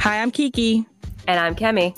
Hi, I'm Kiki. And I'm Kemi.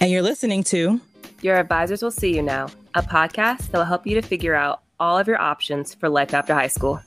And you're listening to Your Advisors Will See You Now, a podcast that will help you to figure out all of your options for life after high school.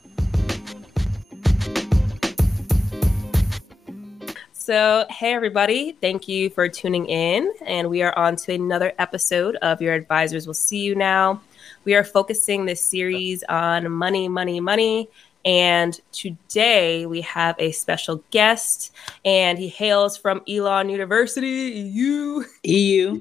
So, hey everybody, thank you for tuning in. And we are on to another episode of Your Advisors Will See You Now. We are focusing this series on money, money, money. And today we have a special guest, and he hails from Elon University, EU. EU.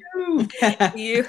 EU.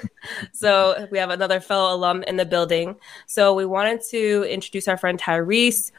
So we have another fellow alum in the building. So we wanted to introduce our friend Tyrese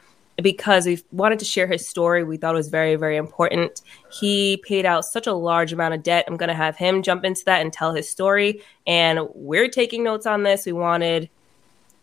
because we wanted to share his story. We thought it was very, very important. He paid out such a large amount of debt. I'm going to have him jump into that and tell his story. And we're taking notes on this. We wanted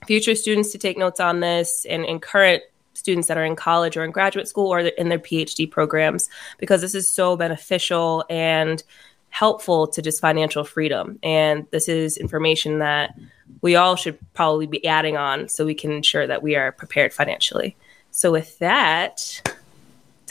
future students to take notes on this and, and current students that are in college or in graduate school or in their PhD programs because this is so beneficial and helpful to just financial freedom. And this is information that we all should probably be adding on so we can ensure that we are prepared financially. So, with that,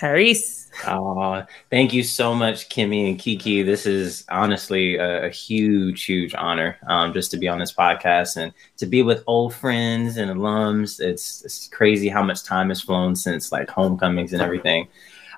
Tyrese. Oh, thank you so much, Kemi and Kiki. This is honestly a, a huge, huge honor um, just to be on this podcast and to be with old friends and alums. It's, it's crazy how much time has flown since like homecomings and everything.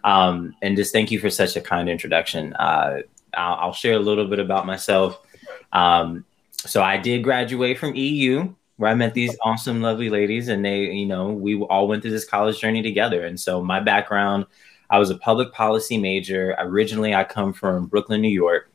Um, and just thank you for such a kind introduction. Uh, I'll, I'll, share a little bit about myself. Um, so I did graduate from EU where I met these awesome, lovely ladies, and they, you know, we all went through this college journey together. And so my background, I was a public policy major. Originally, I come from Brooklyn, New York.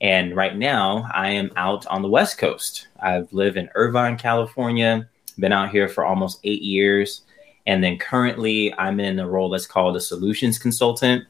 And right now, I am out on the West Coast. I've lived in Irvine, California, been out here for almost eight years. And then currently, I'm in a role that's called a solutions consultant.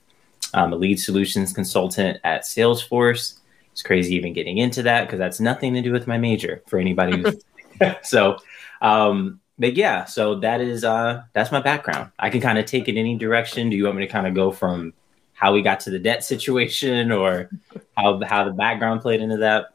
I'm a lead solutions consultant at Salesforce. It's crazy even getting into that because that's nothing to do with my major for anybody who's so, um, but yeah, so that is uh that's my background. I can kind of take it any direction. Do you want me to kind of go from how we got to the debt situation or how how the background played into that?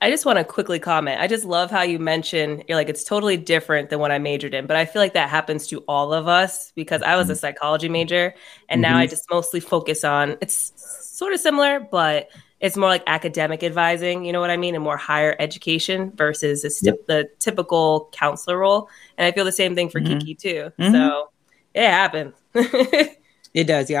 I just want to quickly comment. I just love how you mention you're like it's totally different than what I majored in, but I feel like that happens to all of us because I was a mm-hmm. psychology major and mm-hmm. now I just mostly focus on it's sort of similar, but it's more like academic advising, you know what I mean, and more higher education versus yep. the typical counselor role. And I feel the same thing for mm-hmm. Kiki too. Mm-hmm. So it happens. it does. Yeah,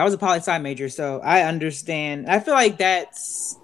I was a poli sci major, so I understand. I feel like that's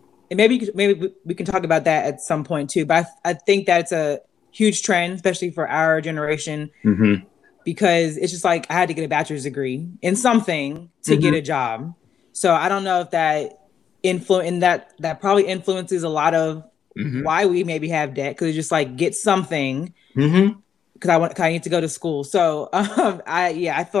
and maybe maybe we can talk about that at some point too. But I, I think that's a huge trend, especially for our generation, mm-hmm. because it's just like I had to get a bachelor's degree in something to mm-hmm. get a job. So I don't know if that influence and that that probably influences a lot of mm-hmm. why we maybe have debt because it's just like get something because mm-hmm. I want I need to go to school. So um, I yeah I feel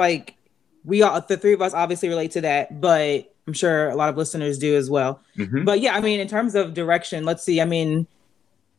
like we all the three of us obviously relate to that, but I'm sure a lot of listeners do as well. Mm-hmm. But yeah, I mean in terms of direction, let's see. I mean,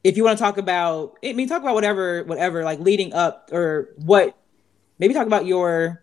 if you want to talk about, I mean, talk about whatever, whatever, like leading up or what, maybe talk about your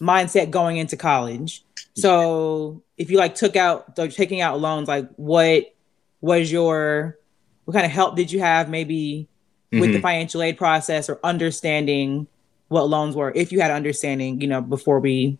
mindset going into college. So if you like took out like taking out loans, like what was your what kind of help did you have maybe with mm-hmm. the financial aid process or understanding what loans were if you had understanding, you know, before we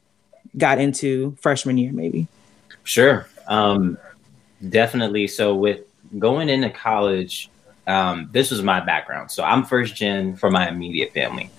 got into freshman year maybe? Sure. Um definitely. So with going into college, um, this was my background. So I'm first gen for my immediate family.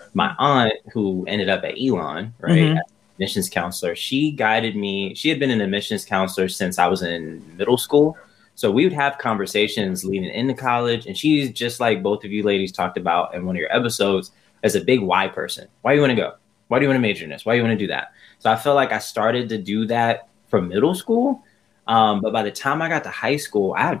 My aunt, who ended up at Elon, right, mm-hmm admissions counselor. She guided me. She had been an admissions counselor since I was in middle school. So we would have conversations leading into college. And she's just like both of you ladies talked about in one of your episodes as a big why person. Why do you want to go? Why do you want to major in this? Why do you want to do that? So I felt like I started to do that from middle school. Um, but by the time I got to high school, I would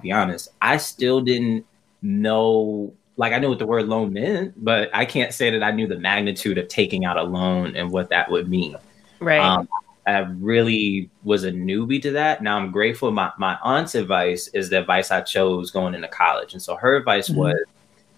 be honest, I still didn't know like I knew what the word loan meant, but I can't say that I knew the magnitude of taking out a loan and what that would mean. Right. Um, I really was a newbie to that. Now I'm grateful. My, my aunt's advice is the advice I chose going into college. And so her advice mm-hmm. was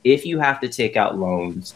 if you have to take out loans,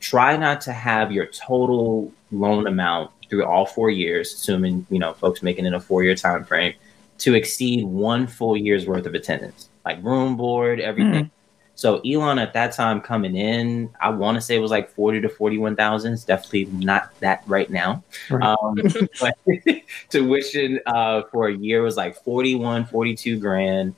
try not to have your total loan amount through all four years, assuming, you know, folks making it a four year time frame, to exceed one full year's worth of attendance, like room board, everything. Mm-hmm. So Elon at that time coming in, I want to say it was like 40 to 41,000. It's definitely not that right now. Right. Um, but tuition uh, for a year was like 41, 42 grand.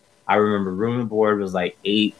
I remember room and board was like eight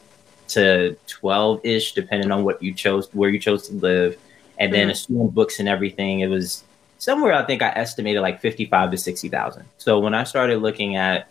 to 12 ish, depending on what you chose, where you chose to live. And then mm. assuming books and everything, it was somewhere I think I estimated like 55 to 60,000. So when I started looking at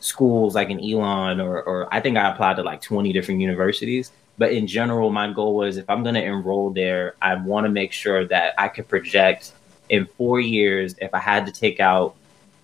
schools like in Elon or, or I think I applied to like 20 different universities. But in general, my goal was if I'm going to enroll there, I want to make sure that I could project in four years, if I had to take out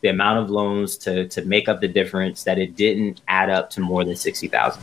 the amount of loans to, to make up the difference, that it didn't add up to more than 60,000.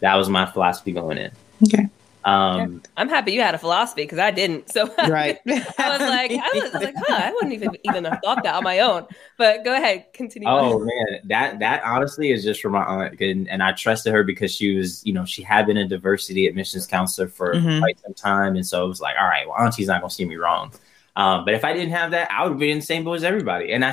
That was my philosophy going in. Okay. Um, I'm happy you had a philosophy because I didn't. So right, I was like, I was, I was, like, huh, I wouldn't even even have thought that on my own. But go ahead, continue. Oh on. man, that that honestly is just from my aunt, and, and I trusted her because she was, you know, she had been a diversity admissions counselor for mm-hmm. quite some time, and so it was like, all right, well, auntie's not gonna see me wrong. Um, but if I didn't have that, I would be in the same boat as everybody. And I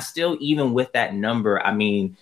still, even with that number, I mean,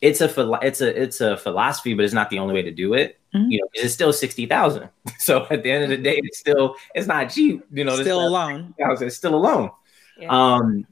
it's a it's a it's a philosophy, but it's not the only way to do it. Mm-hmm. You know, it's still sixty thousand. So at the end of the day, it's still it's not cheap. You know, still alone. It's still alone. Yeah. Um,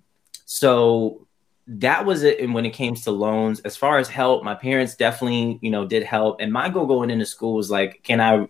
so that was it. And when it came to loans, as far as help, my parents definitely you know did help. And my goal going into school was like, can I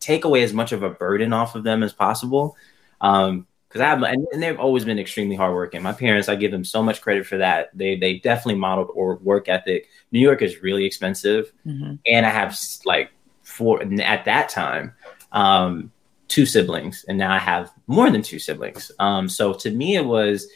take away as much of a burden off of them as possible? Um, because I have, and, and they've always been extremely hardworking. My parents, I give them so much credit for that. They they definitely modeled or work ethic. New York is really expensive, mm-hmm. and I have like four at that time, um, two siblings, and now I have more than two siblings. Um, so to me, it was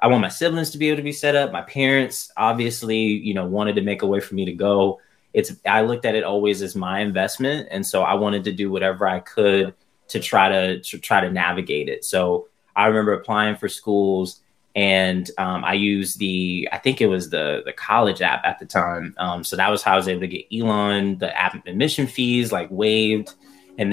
I want my siblings to be able to be set up. My parents obviously, you know, wanted to make a way for me to go. It's I looked at it always as my investment, and so I wanted to do whatever I could to try to, to try to navigate it. So I remember applying for schools and um, I used the I think it was the the college app at the time. Um, so that was how I was able to get Elon the app admission fees like waived, and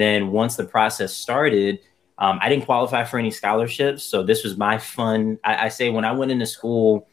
then once the process started, um, I didn't qualify for any scholarships. So this was my fun. I, I say when I went into school,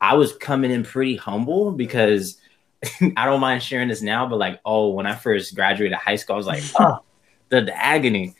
I was coming in pretty humble because I don't mind sharing this now, but like oh when I first graduated high school, I was like oh the, the agony.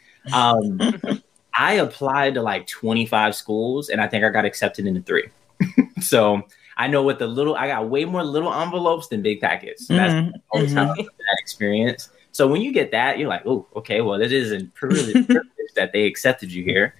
I applied to like 25 schools and I think I got accepted into three. so I know with the little, I got way more little envelopes than big packets. That's mm-hmm. always mm-hmm. that experience. So when you get that, you're like, oh, okay, well, it is a privilege, privilege that they accepted you here.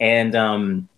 And um,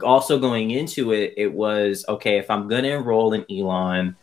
also going into it, it was okay, if I'm going to enroll in Elon,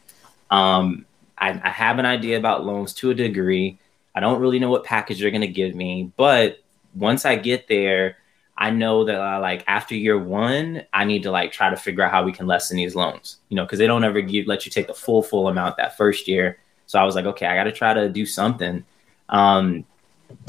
um, I, I have an idea about loans to a degree. I don't really know what package they're going to give me, but once I get there, I know that uh, like after year one, I need to like try to figure out how we can lessen these loans, you know, because they don't ever give let you take the full full amount that first year. So I was like, okay, I got to try to do something. Um,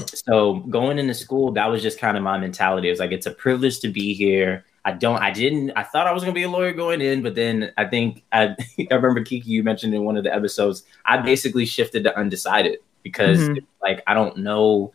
so going into school, that was just kind of my mentality. It was like it's a privilege to be here. I don't, I didn't, I thought I was gonna be a lawyer going in, but then I think I, I remember Kiki, you mentioned in one of the episodes, I basically shifted to undecided because mm-hmm. like I don't know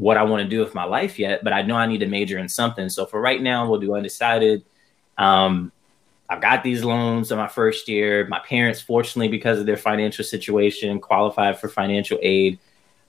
what I want to do with my life yet, but I know I need to major in something. So for right now, we'll do undecided. Um, I've got these loans in my first year. My parents, fortunately, because of their financial situation, qualified for financial aid.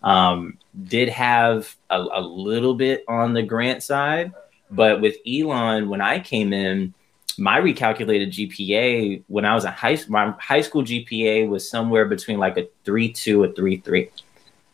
Um, did have a, a little bit on the grant side, but with Elon, when I came in, my recalculated GPA when I was in high my high school GPA was somewhere between like a three two, a three three.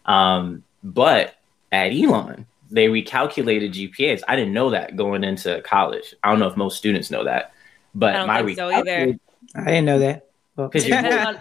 Um, but at Elon, they recalculated GPAs. I didn't know that going into college. I don't know if most students know that, but my recalculated, so I didn't know that because your yeah.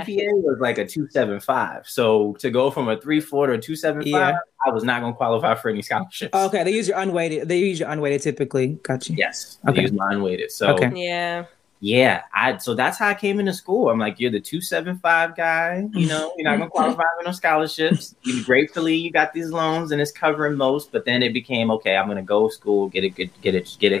GPA was like a two seven five. So to go from a three four to a two seven five, yeah. I was not going to qualify for any scholarships. Oh, okay, they use your unweighted. They use your unweighted typically. Got you. Yes, okay. they use my unweighted. So okay. yeah, yeah, I so that's how I came into school. I'm like, you're the 275 guy, you know, you're not gonna qualify for no scholarships. You, gratefully, you got these loans and it's covering most, but then it became okay, I'm gonna go to school, get a good get a get a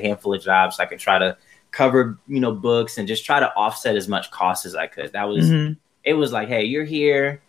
handful of jobs so I could try to cover, you know, books and just try to offset as much cost as I could. That was mm-hmm. it was like, hey, you're here.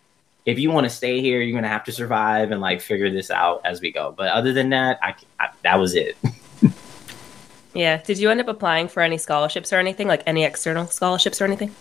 If you want to stay here, you're gonna have to survive and like figure this out as we go. But other than that, I, I that was it. Yeah. Did you end up applying for any scholarships or anything, like any external scholarships or anything?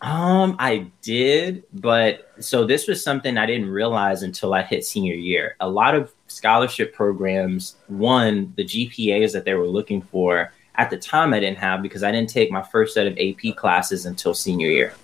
Um, I did, but so this was something I didn't realize until I hit senior year. A lot of scholarship programs, one, the GPAs that they were looking for at the time I didn't have because I didn't take my first set of AP classes until senior year.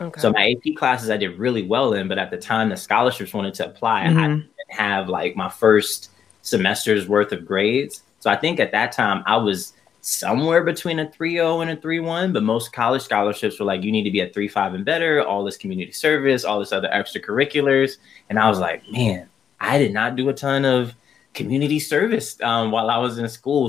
Okay. So my AP classes I did really well in, but at the time the scholarships wanted to apply, mm-hmm. I didn't have like my first semester's worth of grades. So I think at that time I was somewhere between a 3.0 and a 3.1, but most college scholarships were like, you need to be at 3.5 and better, all this community service, all this other extracurriculars. And I was like, man, I did not do a ton of community service um, while I was in school.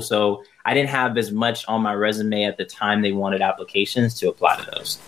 So I didn't have as much on my resume at the time they wanted applications to apply to those.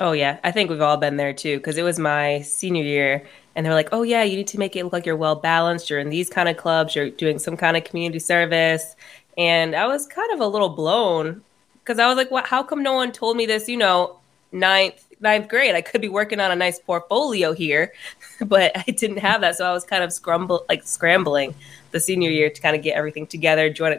Oh yeah, I think we've all been there too because it was my senior year and they're like, "Oh yeah, you need to make it look like you're well balanced. You're in these kind of clubs. You're doing some kind of community service." And I was kind of a little blown because I was like, "What? How come no one told me this? You know, ninth ninth grade. I could be working on a nice portfolio here, but I didn't have that. So I was kind of scrumble like scrambling the senior year to kind of get everything together, join a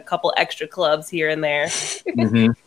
couple extra clubs here and there. mm-hmm.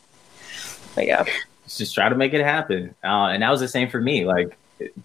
But yeah just try to make it happen. Uh, and that was the same for me. Like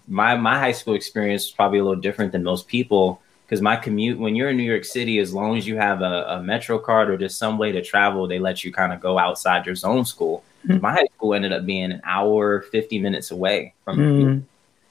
my my high school experience is probably a little different than most people because my commute when you're in New York City, as long as you have a, a Metro card or just some way to travel, they let you kind of go outside your zone school. Mm-hmm. My high school ended up being an hour, fifty minutes away from mm-hmm.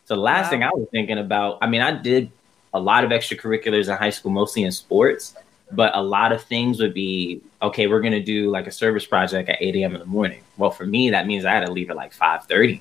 So the last wow. thing I was thinking about, I mean, I did a lot of extracurriculars in high school, mostly in sports, but a lot of things would be okay we're going to do like a service project at 8 a.m in the morning well for me that means i had to leave at like 5.30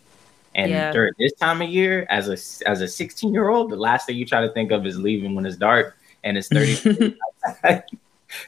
and yeah. during this time of year as a as a 16 year old the last thing you try to think of is leaving when it's dark and it's 30 to right.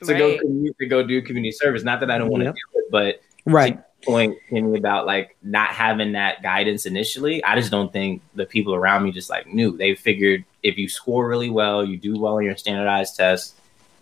go commute to go do community service not that i don't want to yep. do it but right point Kenny about like not having that guidance initially i just don't think the people around me just like knew they figured if you score really well you do well in your standardized tests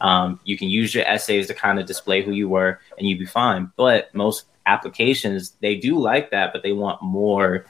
um, you can use your essays to kind of display who you were, and you'd be fine. But most applications they do like that, but they want more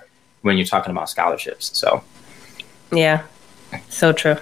when you're talking about scholarships. So, yeah, so true.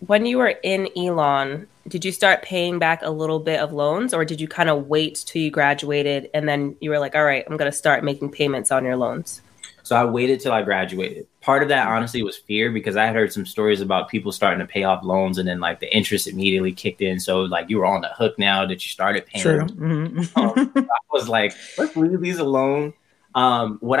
When you were in Elon, did you start paying back a little bit of loans, or did you kind of wait till you graduated and then you were like, "All right, I'm going to start making payments on your loans"? So I waited till I graduated. Part of that honestly was fear because I had heard some stories about people starting to pay off loans and then like the interest immediately kicked in. So like you were on the hook now that you started paying. True. Mm-hmm. um, I was like, let's leave these alone. Um, what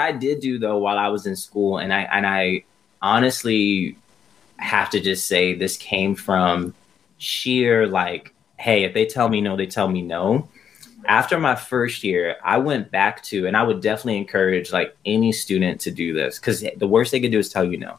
I did do though while I was in school, and I and I honestly have to just say this came from sheer like, hey, if they tell me no, they tell me no after my first year, I went back to, and I would definitely encourage like any student to do this because the worst they could do is tell you no.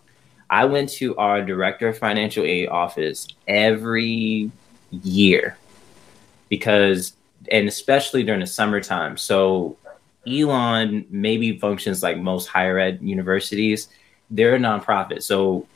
I went to our director of financial aid office every year because, and especially during the summertime. So, Elon maybe functions like most higher ed universities. They're a nonprofit. So,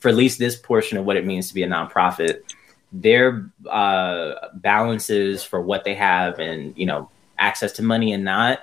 for at least this portion of what it means to be a nonprofit, their uh, balances for what they have and you know access to money and not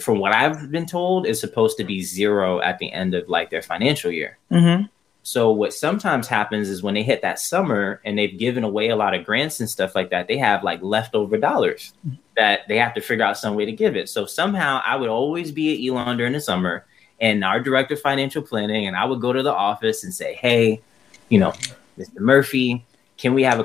from what i've been told is supposed to be zero at the end of like their financial year mm-hmm. So what sometimes happens is when they hit that summer and they've given away a lot of grants and stuff like that they have like leftover dollars that they have to figure out some way to give it so somehow i would always be at elon during the summer and our director of financial planning and i would go to the office and say hey you know mr murphy can we have a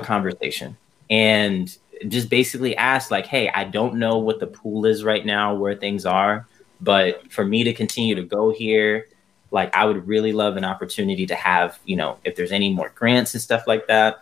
conversation? And just basically ask, like, hey, I don't know what the pool is right now, where things are, but for me to continue to go here, like, I would really love an opportunity to have, you know, if there's any more grants and stuff like that.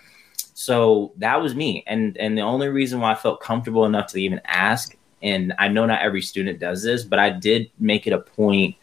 So that was me. And and the only reason why I felt comfortable enough to even ask, and I know not every student does this, but I did make it a point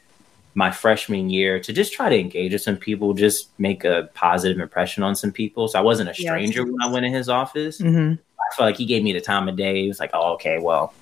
my freshman year to just try to engage with some people, just make a positive impression on some people. So I wasn't a stranger yes. when I went in his office. Mm-hmm. I felt like he gave me the time of day. He was like, "Oh, okay, well,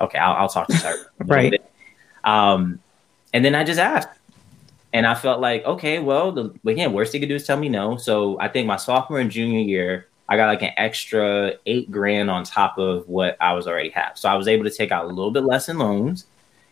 okay, I'll, I'll talk to her." right. Um, and then I just asked, and I felt like, okay, well, the again, worst they could do is tell me no. So I think my sophomore and junior year, I got like an extra eight grand on top of what I was already have. So I was able to take out a little bit less in loans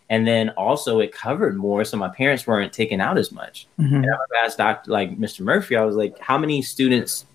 and then also it covered more, so my parents weren't taking out as much. Mm-hmm. And I asked Doctor like Mr. Murphy, I was like, "How many students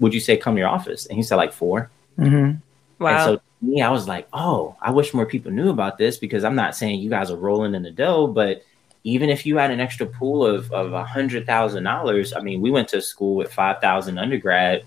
would you say come to your office?" And he said like 4 mm-hmm. Wow. And so me, I was like, "Oh, I wish more people knew about this because I'm not saying you guys are rolling in the dough, but even if you had an extra pool of of a hundred thousand dollars, I mean, we went to school with five thousand undergrad,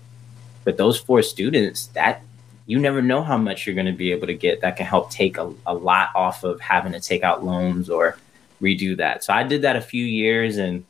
but those four students, that you never know how much you're going to be able to get that can help take a, a lot off of having to take out loans or redo that. So I did that a few years and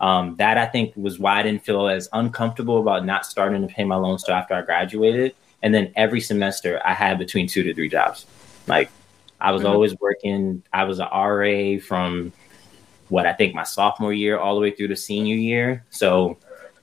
um, that I think was why I didn't feel as uncomfortable about not starting to pay my loans till after I graduated. And then every semester I had between two to three jobs. Like I was mm-hmm. always working. I was an RA from what I think my sophomore year all the way through the senior year. So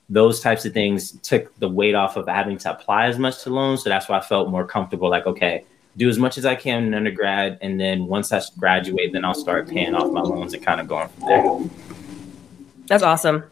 those types of things took the weight off of having to apply as much to loans. So that's why I felt more comfortable. Like, okay, do as much as I can in undergrad, and then once I graduate, then I'll start paying off my loans and kind of going from there. That's awesome.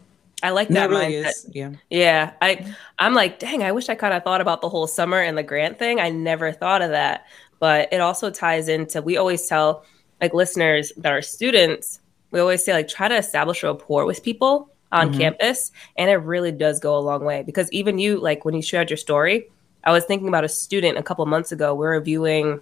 I like that, that really mindset. Is. Yeah. Yeah. I I'm like, dang, I wish I kind of thought about the whole summer and the grant thing. I never thought of that. But it also ties into we always tell like listeners that are students, we always say like try to establish a rapport with people on mm-hmm. campus. And it really does go a long way because even you, like when you shared your story, I was thinking about a student a couple months ago. We are reviewing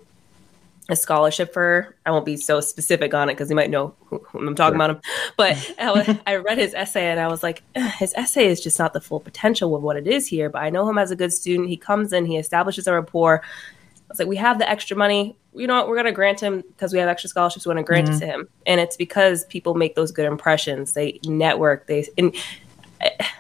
a scholarship for i won't be so specific on it because you might know who, who i'm talking sure. about him but I, I, read his essay and i was like his essay is just not the full potential of what it is here but i know him as a good student he comes in he establishes a rapport i was like we have the extra money you know what we're going to grant him because we have extra scholarships we're going to grant mm-hmm. it to him and it's because people make those good impressions they network they and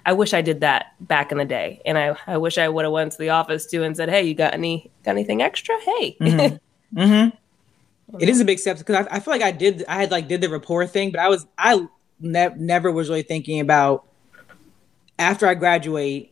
I wish I did that back in the day, and I, I wish I would have went to the office too and said, "Hey, you got any got anything extra? Hey, mm-hmm. Mm-hmm. It is a big step because I, I, feel like I did I had like did the rapport thing, but I was I ne- never was really thinking about after I graduate,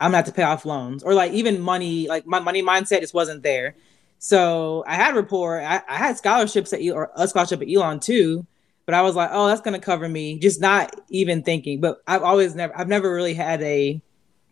I'm gonna have to pay off loans or like even money like my money mindset just wasn't there. So I had rapport. I, I had scholarships at or a scholarship at Elon too, but I was like, oh, that's gonna cover me. Just not even thinking. But I've always never I've never really had a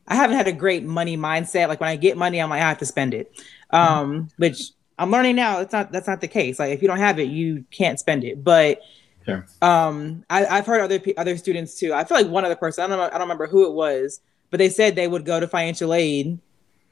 I haven't had a great money mindset. Like when I get money, I'm like, I have to spend it. Um, mm-hmm. which I'm learning now it's not that's not the case. Like if you don't have it, you can't spend it. But sure. um, I, have heard other other students too. I feel like one other person. I don't know. I don't remember who it was, but they said they would go to financial aid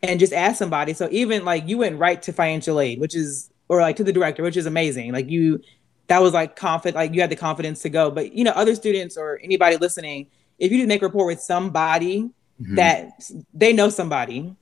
and just ask somebody. So even like you went right to financial aid, which is or like to the director, which is amazing. Like you, that was like confident. Like you had the confidence to go. But you know, other students or anybody listening, if you didn't make rapport with somebody mm-hmm. that they know somebody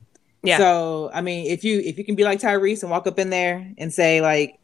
yeah. So I mean, if you if you can be like Tyrese and walk up in there and say like,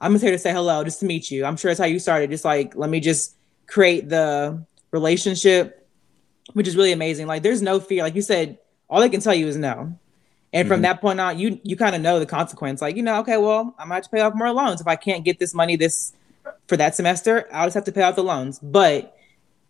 I'm just here to say hello, just to meet you. I'm sure that's how you started. Just like let me just create the relationship, which is really amazing. Like there's no fear. Like you said, all they can tell you is no. And from mm-hmm. that point on, you you kind of know the consequence. Like you know, okay, well, I might have to pay off more loans if I can't get this money this for that semester. I'll just have to pay off the loans. But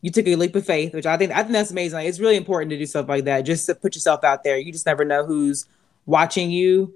you took a leap of faith, which I think I think that's amazing. Like, it's really important to do stuff like that, just to put yourself out there. You just never know who's watching you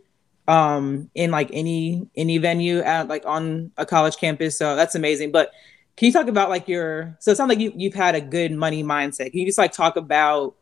um in like any any venue at like on a college campus. So that's amazing. But can you talk about like your so it sounds like you you've had a good money mindset. Can you just like talk about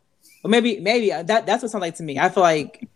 or maybe maybe uh, that that's what sounds like to me. I feel like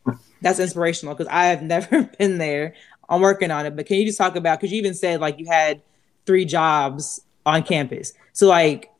that's inspirational because I have never been there. I'm working on it. But can you just talk about because you even said like you had three jobs on campus. So like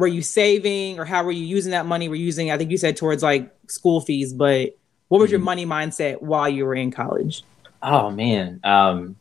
were you saving or how were you using that money? Were you using, I think you said towards like school fees, but what was mm-hmm. your money mindset while you were in college? Oh man. Um,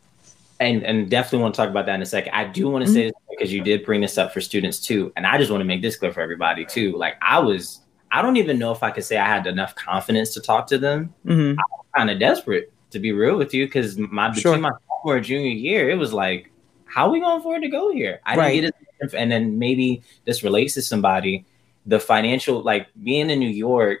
and, and definitely want to talk about that in a second. I do want to mm-hmm. say this because you did bring this up for students too. And I just want to make this clear for everybody too. Like I was, I don't even know if I could say I had enough confidence to talk to them. Mm-hmm. I was kind of desperate to be real with you because my between sure. my sophomore junior year, it was like, how are we going for it to go here? I right. didn't get it. and then maybe this relates to somebody the financial like being in new york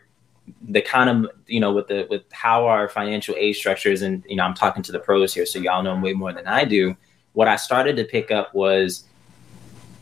the kind of you know with the with how our financial aid structures and you know i'm talking to the pros here so y'all know way more than i do what i started to pick up was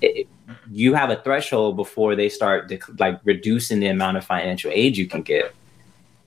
it, you have a threshold before they start to, like reducing the amount of financial aid you can get.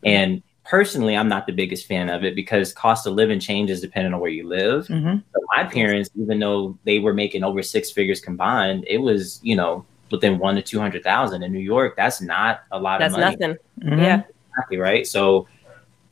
And personally i'm not the biggest fan of it because cost of living changes depending on where you live. Mm-hmm. my parents even though they were making over six figures combined it was you know within one to 200000 in new york. That's not a lot that's of money. That's nothing mm-hmm. yeah exactly right? So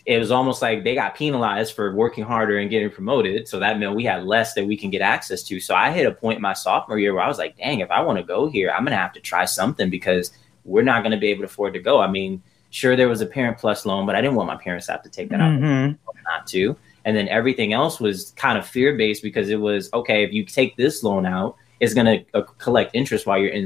it was almost like they got penalized for working harder and getting promoted so that meant we had less that we can get access to so i hit a point in my sophomore year where i was like dang if i want to go here i'm gonna have to try something because we're not going to be able to afford to go i mean Sure, there was a Parent Plus loan, but I didn't want my parents to have to take that mm-hmm. out, not to. And then everything else was kind of fear based because it was okay if you take this loan out, it's gonna uh, collect interest while you're in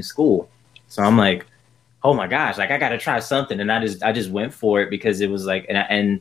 school. So I'm like, oh my gosh, like I got to try something, and I just I just went for it because it was like, and and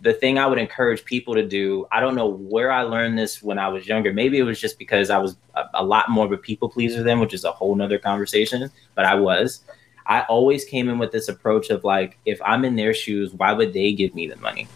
the thing I would encourage people to do, I don't know where I learned this when I was younger. Maybe it was just because I was a, a lot more of a people pleaser then, which is a whole nother conversation. But I was. I always came in with this approach of like, if I'm in their shoes, why would they give me the money?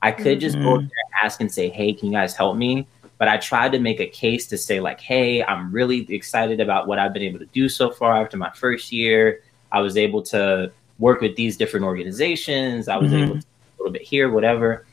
I could just mm-hmm. go there and ask and say, hey, can you guys help me? But I tried to make a case to say, like, hey, I'm really excited about what I've been able to do so far after my first year. I was able to work with these different organizations. I was mm-hmm. able to a little bit here, whatever.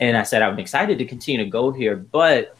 And I said, I'm excited to continue to go here, but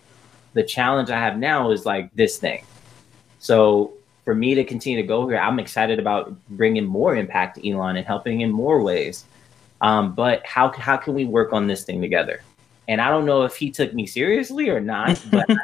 the challenge I have now is like this thing. So for me to continue to go here, I'm excited about bringing more impact to Elon and helping in more ways. Um, but how how can we work on this thing together? And I don't know if he took me seriously or not, but I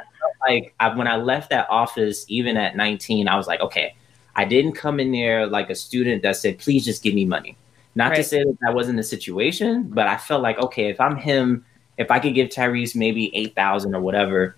like I, when I left that office, even at 19, I was like, okay, I didn't come in there like a student that said, please just give me money. Not right. to say that that wasn't the situation, but I felt like, okay, if I'm him, if I could give Tyrese maybe 8,000 or whatever,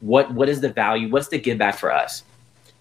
what what is the value? What's the give back for us?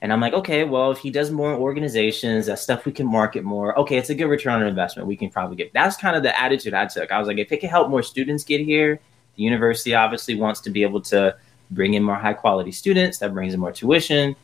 And I'm like, okay, well, if he does more organizations, that stuff we can market more. Okay, it's a good return on investment. We can probably get. That's kind of the attitude I took. I was like, if it can help more students get here, the university obviously wants to be able to bring in more high quality students. That brings in more tuition.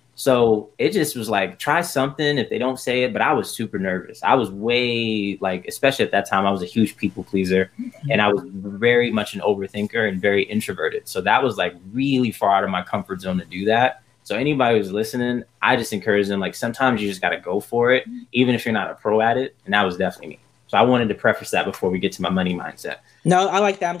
So it just was like, try something if they don't say it. But I was super nervous. I was way like, especially at that time, I was a huge people pleaser mm-hmm. and I was very much an overthinker and very introverted. So that was like really far out of my comfort zone to do that. So anybody who's listening, I just encourage them like sometimes you just got to go for it, even if you're not a pro at it. And that was definitely me. So I wanted to preface that before we get to my money mindset. No, I like that. I'm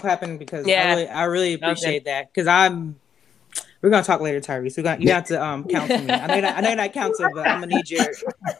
clapping because yeah. I really, I really appreciate okay. that because I'm we're gonna talk later, Tyrese. We're gonna you have to um counsel me. I know not, I know you're not counsel, but I'm gonna need your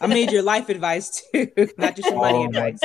I'm gonna need your life advice too, not just your money oh, advice.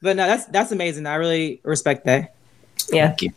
But no, that's that's amazing. I really respect that. Yeah. Thank you.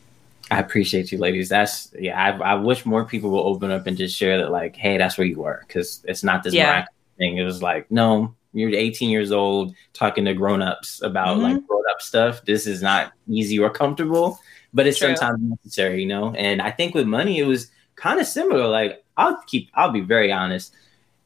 I appreciate you, ladies. That's yeah. I, I wish more people will open up and just share that, like, hey, that's where you were, because it's not this yeah. thing. It was like, no, you're 18 years old talking to grown-ups about mm-hmm. like grown-up stuff. This is not easy or comfortable, but it's True. sometimes necessary, you know. And I think with money, it was kind of similar. Like I'll keep, I'll be very honest.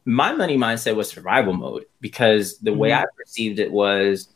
My money mindset was survival mode because the mm-hmm. way I perceived it was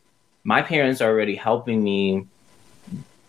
my parents are already helping me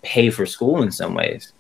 pay for school in some ways,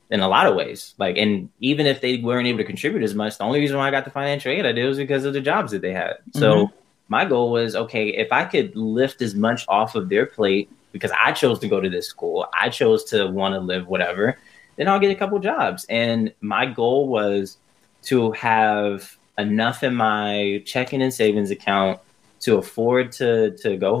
in a lot of ways. Like, and even if they weren't able to contribute as much, the only reason why I got the financial aid I did was because of the jobs that they had. Mm-hmm. So my goal was okay, if I could lift as much off of their plate because I chose to go to this school, I chose to want to live whatever then I'll get a couple jobs. And my goal was to have enough in my checking and savings account to afford to to go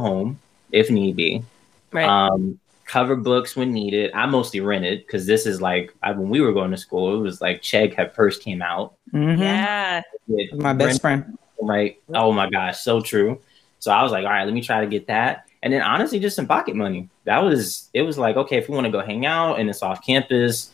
home if need be. Right. Um, cover books when needed. I mostly rented because this is like I, when we were going to school, it was like Chegg had first came out. Mm-hmm. Yeah, my best friend. Right. Oh my gosh, so true. So I was like, all right, let me try to get that. And then honestly, just some pocket money. That was it. Was like, okay, if we want to go hang out and it's off campus,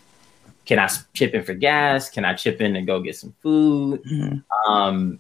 can I chip in for gas? Can I chip in and go get some food? Mm-hmm. Um,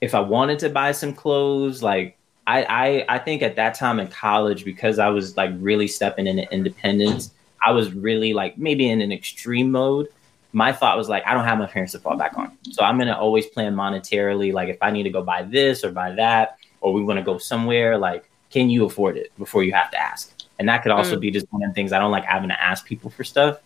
if I wanted to buy some clothes, like I, I, I think at that time in college, because I was like really stepping into independence, I was really like maybe in an extreme mode. My thought was like, I don't have my parents to fall back on. So I'm gonna always plan monetarily. Like if I need to go buy this or buy that, or we want to go somewhere, like, can you afford it before you have to ask? And that could also mm. be just one of the things I don't like having to ask people for stuff.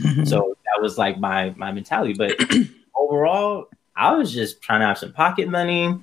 Mm-hmm. So that was like my my mentality. But overall, I was just trying to have some pocket money,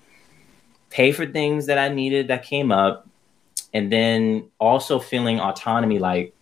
pay for things that I needed that came up, and then also feeling autonomy. Like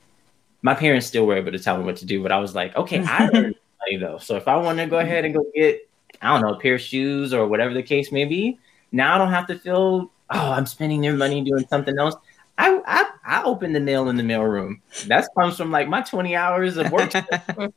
my parents still were able to tell me what to do, but I was like, okay, I earned money though. So if I want to go ahead and go get, I don't know, a pair of shoes or whatever the case may be, now I don't have to feel, oh, I'm spending their money doing something else. I, I I opened the nail in the mail room. That comes from like my 20 hours of work. so that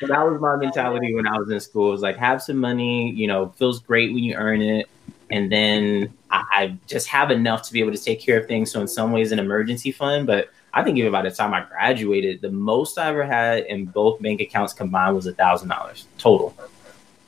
was my mentality when I was in school. It was like have some money, you know, feels great when you earn it. And then I, I just have enough to be able to take care of things. So in some ways an emergency fund, but I think even by the time I graduated, the most I ever had in both bank accounts combined was a thousand dollars total.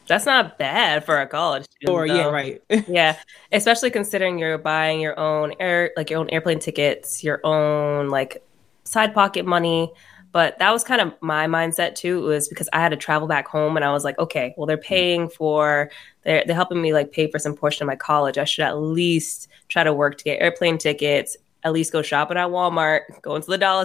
That's not bad for a college student. Or yeah, right. yeah, especially considering you're buying your own air, like your own airplane tickets, your own like side pocket money, But that was kind of my mindset too. It was because I had to travel back home and I was like, okay, well, they're mm. paying for, they're, they're helping me like pay for some portion of my college. I should at least try to work to get airplane tickets, at least go shopping at Walmart, go into the dollar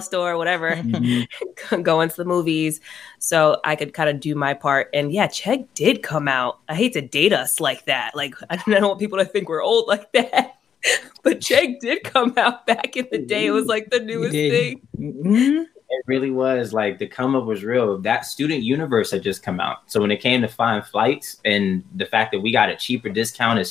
store, whatever, mm-hmm. go into the movies. So I could kind of do my part. And yeah, Chegg did come out. I hate to date us like that. Like, I don't want people to think we're old like that. but Chegg did come out back in the day. It was like the newest thing. Mm-hmm. It really was like the come up was real. That student universe had just come out. So when it came to find flights and the fact that we got a cheaper discount as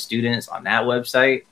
students on that website,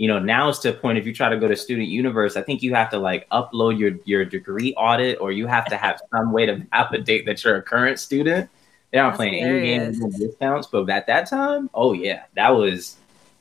you know, now it's to a point if you try to go to student universe, I think you have to like upload your your degree audit or you have to have some way to validate that you're a current student. They're not That's playing hilarious. any games with discounts, but at that time, oh yeah, that was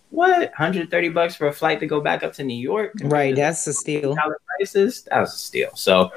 what 130 bucks for a flight to go back up to New York. Right, that's a steal. Prices, that was a steal. So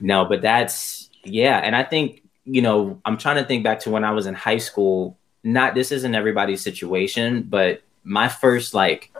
no, but that's yeah, and I think you know I'm trying to think back to when I was in high school. Not this isn't everybody's situation, but my first like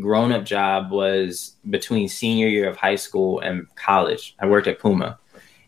grown up job was between senior year of high school and college. I worked at Puma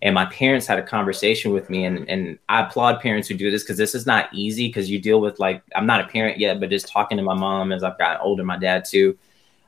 and my parents had a conversation with me and, and i applaud parents who do this because this is not easy because you deal with like i'm not a parent yet but just talking to my mom as i've gotten older my dad too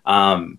um,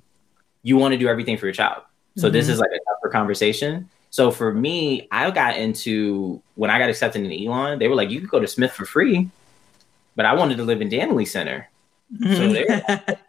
you want to do everything for your child so mm-hmm. this is like a tougher conversation so for me i got into when i got accepted in elon they were like you could go to smith for free but i wanted to live in danieley center mm-hmm. so they,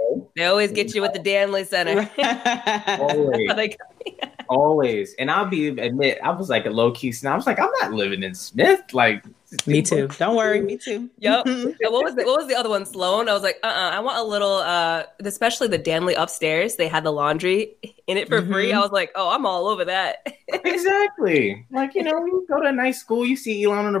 they always get you with the danieley center always. Always. And I'll be admit, I was like a low key snob. I was like, I'm not living in Smith. Like me too. Don't worry, me too. Yep. what was the, what was the other one? Sloan. I was like, uh, uh-uh, I want a little. uh Especially the Danieley upstairs. They had the laundry in it for mm-hmm. free. I was like, oh, I'm all over that. exactly. Like you know, you go to a nice school, you see Elon on the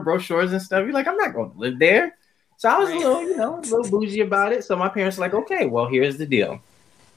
brochures and stuff. You're like, I'm not going to live there. So I was a little, you know, a little bougie about it. So my parents were like, okay, well, here's the deal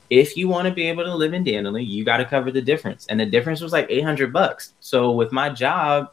if you want to be able to live in Danieley, you got to cover the difference. And the difference was like 800 bucks. So with my job,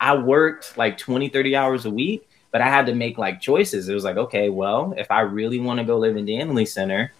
I worked like 20, 30 hours a week, but I had to make like choices. It was like, okay, well, if I really want to go live in Danieley Center,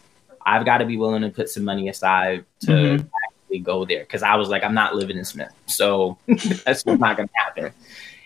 I've got to be willing to put some money aside to mm-hmm. actually go there. Cause I was like, I'm not living in Smith. So that's not going to happen.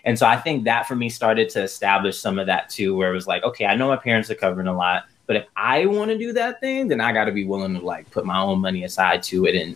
And so I think that for me started to establish some of that too, where it was like, okay, I know my parents are covering a lot but if I want to do that thing, then I got to be willing to like put my own money aside to it and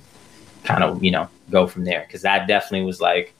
kind of, you know, go from there. Cause that definitely was like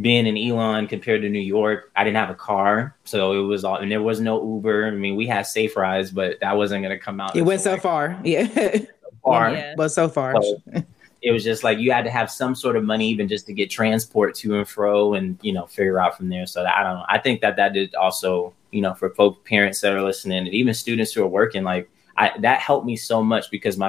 being in Elon compared to New York. I didn't have a car. So it was all, and there was no Uber. I mean, we had safe rides, but that wasn't going to come out. It went so like, far. Yeah. So far. Yeah. But so far. So it was just like you had to have some sort of money even just to get transport to and fro and, you know, figure out from there. So I don't know. I think that that did also you know, for folk parents that are listening and even students who are working, like I, that helped me so much because my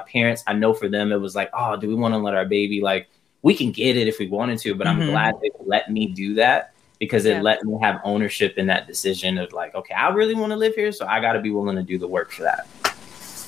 parents, I know for them, it was like, oh, do we want to let our baby, like, we can get it if we wanted to, but mm-hmm. I'm glad they let me do that because it yeah. let me have ownership in that decision of like, okay, I really want to live here, so I got to be willing to do the work for that.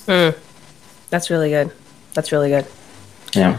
Mm. That's really good. That's really good. Yeah.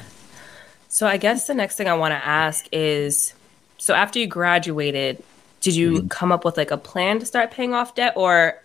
So I guess the next thing I want to ask is so after you graduated, did you mm-hmm. come up with like a plan to start paying off debt or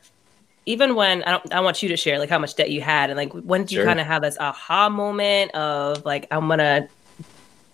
even when I don't I want you to share like how much debt you had and like when did you kind of have this aha moment of like I'm gonna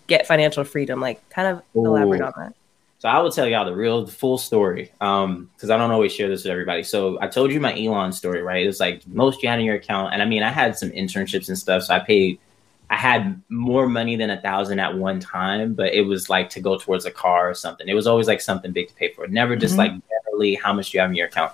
get financial freedom? Like kind of Ooh. elaborate on that. So I will tell y'all the real the full story. Um, because I don't always share this with everybody. So I told you my Elon story, right? It was like most you had in your account. And I mean I had some internships and stuff. So I paid I had more money than a thousand at one time, but it was like to go towards a car or something. It was always like something big to pay for. Never just mm-hmm. like generally how much do you have in your account.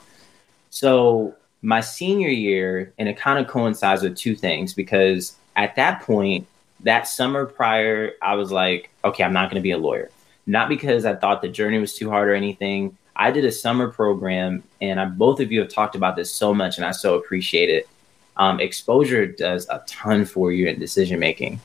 So my senior year, and it kind of coincides with two things because at that point, that summer prior, I was like, okay, I'm not going to be a lawyer. Not because I thought the journey was too hard or anything. I did a summer program, and I, both of you have talked about this so much, and I so appreciate it um, exposure does a ton for you in decision making.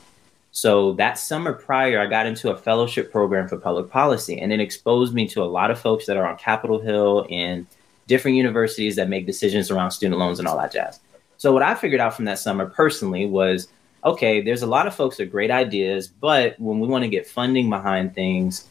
So that summer prior, I got into a fellowship program for public policy, and it exposed me to a lot of folks that are on Capitol Hill and different universities that make decisions around student loans and all that jazz. So what I figured out from that summer personally was, okay, there's a lot of folks with great ideas, but when we want to get funding behind things,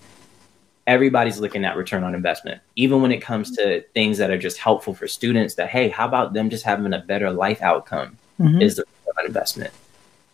everybody's looking at return on investment even when it comes to things that are just helpful for students that hey how about them just having a better life outcome mm-hmm. is the return on investment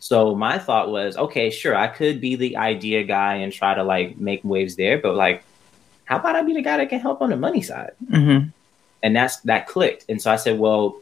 So my thought was, okay, sure, I could be the idea guy and try to like make waves there, but like, how about I be the guy that can help on the money side? Mm-hmm. And that's that clicked. And so I said, well,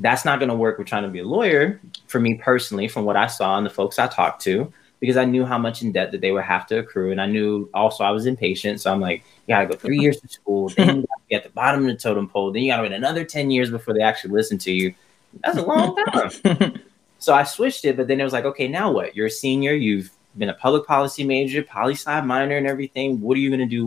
that's not going to work with trying to be a lawyer for me personally, from what I saw and the folks I talked to, because I knew how much in debt that they would have to accrue. And I knew also I was impatient. So I'm like, you got to go three years to school, then you be at the bottom of the totem pole, then you got to wait another 10 years before they actually listen to you. That's a long time. so I switched it, but then it was like, okay, now what? You're a senior, you've been a public policy major, poli sci minor, and everything. What are you going to do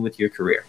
with your career?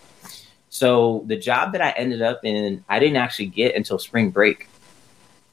So the job that I ended up in, I didn't actually get until spring break.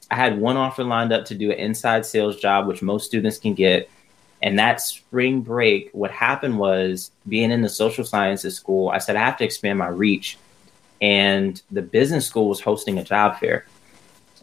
I had one offer lined up to do an inside sales job, which most students can get. And that spring break, what happened was being in the social sciences school, I said, I have to expand my reach. And the business school was hosting a job fair.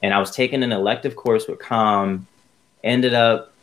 And I was taking an elective course with COM, ended up,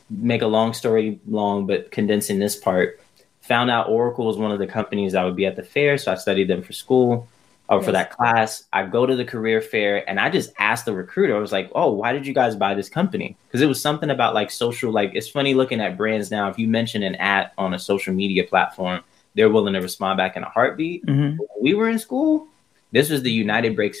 make a long story long, but condensing this part, found out Oracle was one of the companies that would be at the fair. So I studied them for school or yes. for that class. I go to the career fair and I just asked the recruiter, I was like, oh, why did you guys buy this company? Because it was something about like social, like it's funny looking at brands now. If you mention an ad on a social media platform, they're willing to respond back in a heartbeat. Mm-hmm. we were in school, this was the United Breaks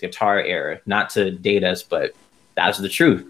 guitar era, not to date us, but that's the truth.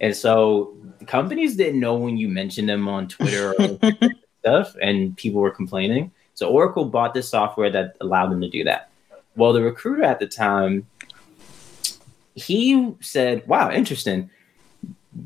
And so companies didn't know when you mentioned them on Twitter or stuff, and people were complaining. So Oracle bought this software that allowed them to do that. Well, the recruiter at the time, he said, Wow, interesting.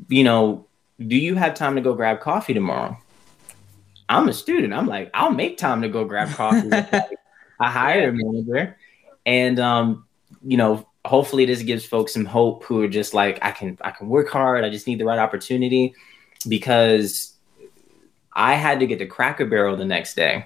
You know, do you have time to go grab coffee tomorrow? I'm a student. I'm like, I'll make time to go grab coffee. I hired a manager. And um, you know, hopefully this gives folks some hope who are just like, I can I can work hard. I just need the right opportunity because I had to get to Cracker Barrel the next day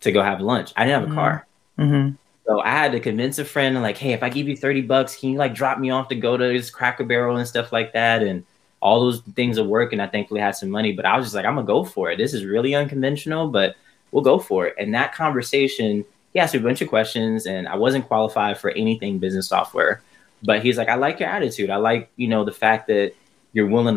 to go have lunch. I didn't have a mm-hmm. car. Mm-hmm. So I had to convince a friend, like, hey, if I give you 30 bucks, can you like drop me off to go to this Cracker Barrel and stuff like that? And all those things are working. I thankfully had some money, but I was just like, I'm gonna go for it. This is really unconventional, but we'll go for it. And that conversation, he asked me a bunch of questions, and I wasn't qualified for anything business software. But he's like, I like your attitude. I like, you know, the fact that you're willing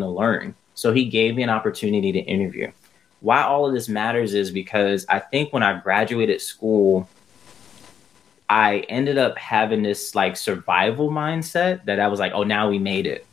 to learn. So he gave me an opportunity to interview. Why all of this matters is because I think when I graduated school, I ended up having this like survival mindset that I was like, oh, now we made it.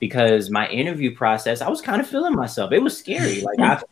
Because my interview process, I was kind of feeling myself. It was scary. Like I,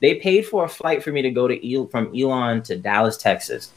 they paid for a flight for me to go to El- from Elon to Dallas, Texas,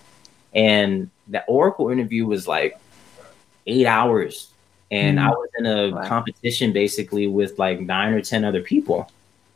and the Oracle interview was like eight hours, and mm-hmm. I was in a wow. competition basically with like nine or ten other people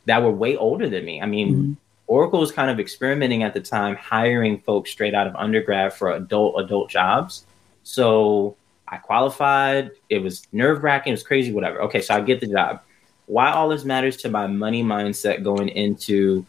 that were way older than me. I mean, mm-hmm. Oracle was kind of experimenting at the time, hiring folks straight out of undergrad for adult adult jobs. So I qualified. It was nerve wracking. It was crazy. Whatever. Okay, so I get the job. Why all this matters to my money mindset going into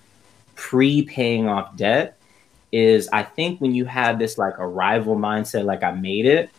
pre paying off debt is I think when you have this like arrival mindset, like I made it,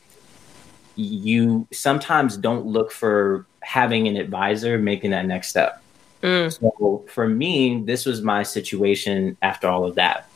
you sometimes don't look for having an advisor making that next step. Mm. So for me, this was my situation after all of that.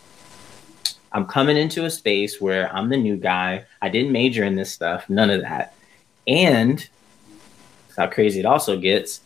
I'm coming into a space where I'm the new guy. I didn't major in this stuff, none of that. And how crazy it also gets,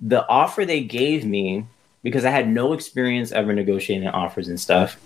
the offer they gave me, because I had no experience ever negotiating offers and stuff,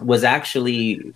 was actually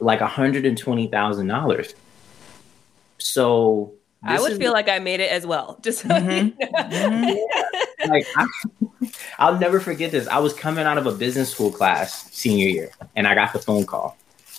like $120,000. So I would feel like I made it as well. Just mm-hmm. mm-hmm. like I, will never forget this. I was coming out of a business school class senior year, and I got the phone call,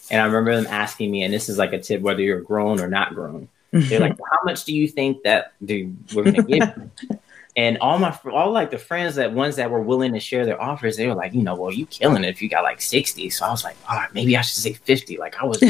and I remember them asking me, and this is like a tip whether you're grown or not grown. They're like, "How much do you think that dude we're gonna give?" and all my all like the friends that ones that were willing to share their offers, they were like, you know, well, you killing it if you got like sixty. So I was like, all right, maybe I should say fifty. Like I was.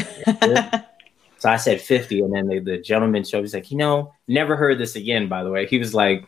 So I said 50. And then the, the gentleman showed, he's like, you know, never heard this again, by the way. He was like,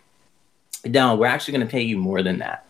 no, we're actually going to pay you more than that.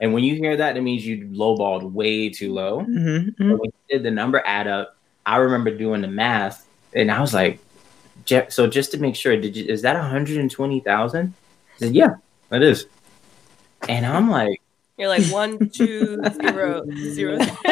And when you hear that, it means you lowballed way too low. Mm-hmm, mm-hmm. When did the number add up, I remember doing the math and I was like, so just to make sure, did you, is that 120,000? I said, yeah, that is. And I'm like, you're like one, two, zero, zero.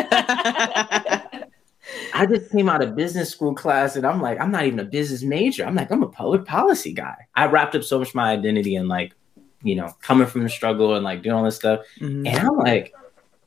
I just came out of business school class and I'm like, I'm not even a business major. I'm like, I'm a public policy guy. I wrapped up so much my identity in like you know, coming from the struggle and like doing all this stuff. Mhm. And I'm like,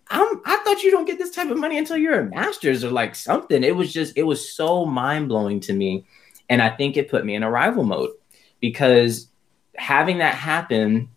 I'm I thought you don't get this type of money until you're a master's or like something. It was just, it was so mind-blowing to me. And I think it put me in arrival mode because having that happen,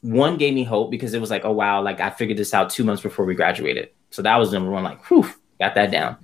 one gave me hope because it was like, oh wow, like I figured this out two months before we graduated. So that was number one, like, whew, got that down.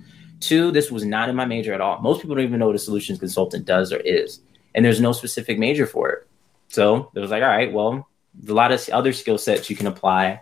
Two, this was not in my major at all. Most people don't even know what a solutions consultant does or is. And there's no specific major for it. So it was like, all right, well, a lot of other skill sets you can apply.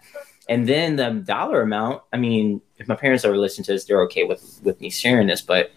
And then the dollar amount, I mean, if my parents ever listen to this, they're okay with with me sharing this, but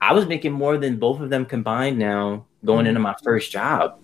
I was making more than both of them combined now going into my first job.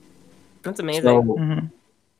That's amazing. So Mhm.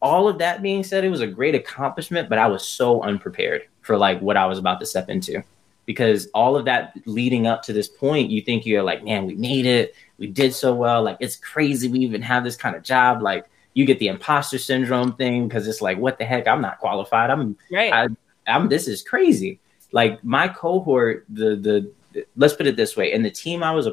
all of that being said, it was a great accomplishment, but I was so unprepared for like what I was about to step into. Because all of that leading up to this point, you think you're like, man, we made it, we did so well. Like it's crazy we even have this kind of job. Like you get the imposter syndrome thing because it's like, what the heck? I'm not qualified. I'm right. I- I'm this is crazy. Like my cohort, the the let's put it this way, in the team I was a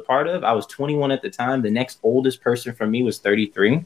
part of, I was 21 at the time. The next oldest person from me was 33.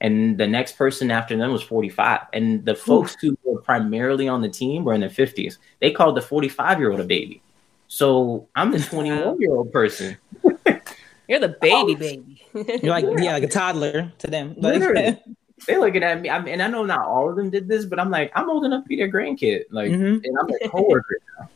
And the next person after them was 45. And the folks who were primarily on the team were in their 50s. They called the 45 year old a baby. So I'm the 21 year old person. You're the baby baby. You're like yeah, like a toddler to them. Like, Literally. They looking at me. I mean, and I know not all of them did this, but I'm like, I'm old enough to be their grandkid. Like, Mhm. and I'm a coworker now.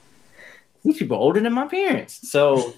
These people are older than my parents. So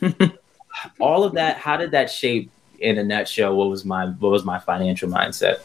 all of that, how did that shape in a nutshell what was my what was my financial mindset?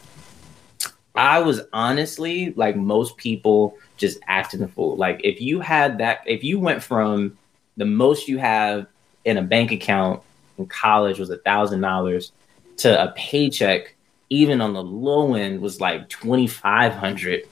I was honestly like most people just acting a fool. Like if you had that if you went from the most you have in a bank account in college was a thousand dollars to a paycheck even on the low end was like 2500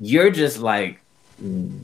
you're just like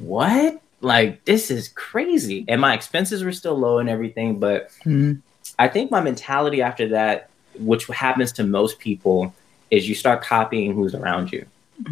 what like this is crazy and my expenses were still low and everything but Mhm. I think my mentality after that which happens to most people is you start copying who's around you.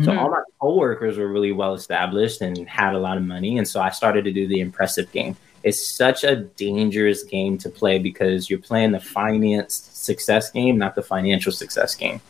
So Mhm. all my coworkers were really well established and had a lot of money and so i started to do the impressive game. It's such a dangerous game to play because you're playing the finance success game not the financial success game.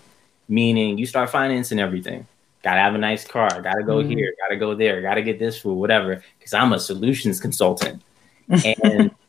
Meaning you start financing everything. Gotta have a nice car gotta go Mhm. here gotta go there gotta get this food whatever because i'm a solutions consultant. And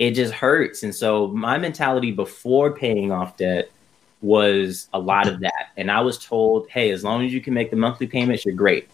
it just hurts. And so my mentality before paying off debt was a lot of that. And i was told hey as long as you can make the monthly payments you're great.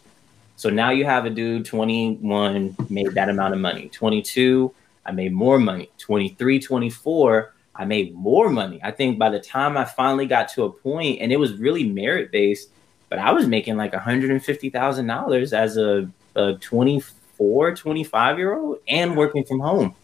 So now you have a dude 21 made that amount of money. 22 i made more money. 23 24 i made more money. I think by the time i finally got to a point and it was really merit based but i was making like $150000 as a, a 24 25 year old and working from home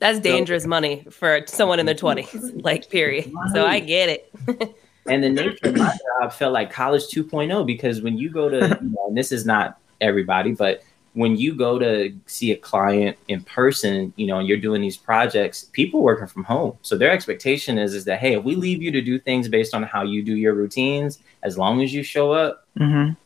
That's dangerous money for someone in their 20s, like, period. So I get it. and the nature of my job felt like college 2.0 because when you go to you know, and this is not everybody but when you go to see a client in person you know and you're doing these projects people working from home so their expectation is is that hey if we leave you to do things based on how you do your routines as long as you show up Mhm.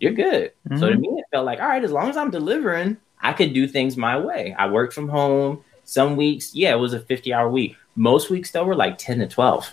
you're good so to Mhm. me it felt like all right as long as i'm delivering i could do things my way i work from home some weeks yeah it was a 50 hour week most weeks though were like 10 to 12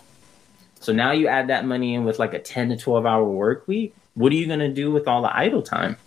so now you add that money in with like a 10 to 12 hour work week. What are you going to do with all the idle time?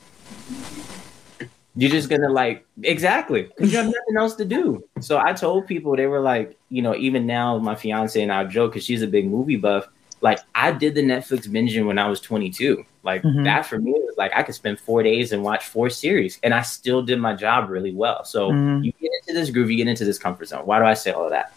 You're just going to like, exactly, because you have nothing else to do. So I told people, they were like, you know, even now, my fiance and I joke because she's a big movie buff. Like, I did the Netflix binging when I was 22. Like, Mhm. that for me was like, I could spend four days and watch four series, and I still did my job really well. So Mhm. you get into this groove, you get into this comfort zone. Why do I say all of that?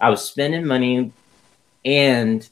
I was spending money and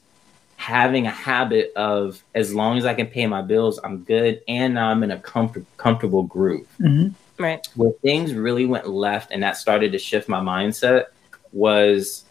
having a habit of as long as I can pay my bills, I'm good, and now I'm in a comfort, comfortable groove. Mhm. Right. Where things really went left, and that started to shift my mindset, was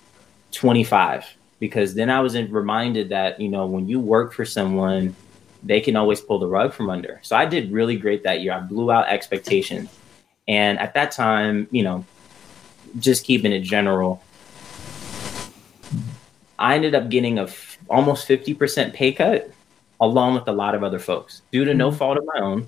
25 because then I was in- reminded that you know when you work for someone, they can always pull the rug from under. So I did really great that year. I blew out expectations, and at that time, you know, just keeping it general, I ended up getting a f- almost 50% pay cut along with a lot of other folks due to no Mhm. fault of my own,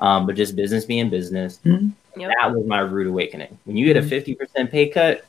um, but just business being business. Mhm. Yep. That was my rude awakening. When you get a Mhm. 50% pay cut,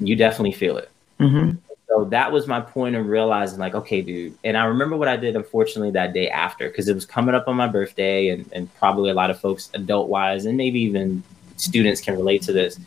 you definitely feel it. Mhm. So that was my point of realizing, like, okay, dude. And I remember what I did, unfortunately, that day after, because it was coming up on my birthday, and, and probably a lot of folks, adult wise, and maybe even students can relate to this.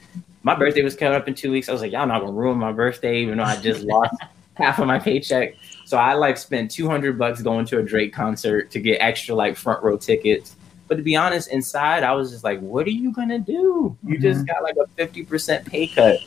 My birthday was coming up in two weeks. I was like, y'all not gonna ruin my birthday, even though I just lost half of my paycheck. So I like spent 200 bucks going to a Drake concert to get extra like front row tickets. But to be honest, inside I was just like, what are you gonna do? You mm-hmm. just got like a 50% pay cut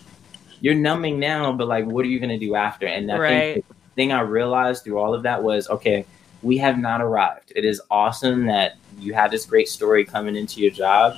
you're numbing now, but like, what are you going to do after? And I right. think the thing I realized through all of that was, okay, we have not arrived. It is awesome that you have this great story coming into your job,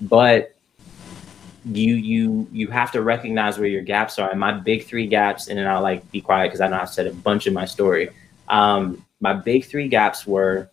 but you you you have to recognize where your gaps are. And my big three gaps, and then I'll like be quiet because I know I've said a bunch of my story. Um, my big three gaps were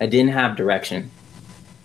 I didn't have direction.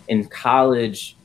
In college,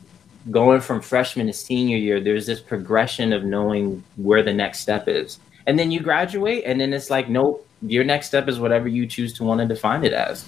going from freshman to senior year, there's this progression of knowing where the next step is. And then you graduate, and then it's like, nope, your next step is whatever you choose to want to define it as.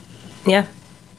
Yeah.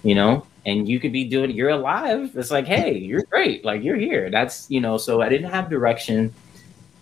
You know, and you could be doing, you're alive. It's like, hey, you're great. Like, you're here. That's, you know, so I didn't have direction.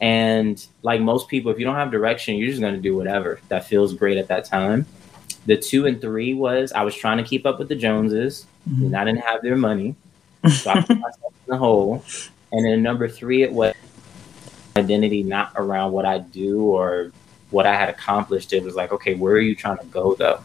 And like most people, if you don't have direction, you're just going to do whatever that feels great at that time. The two and three was I was trying to keep up with the Joneses, mm-hmm. and I didn't have their money. Put myself in the hole. And then number three, it was identity not around what I do or what I had accomplished. It was like, okay, where are you trying to go though?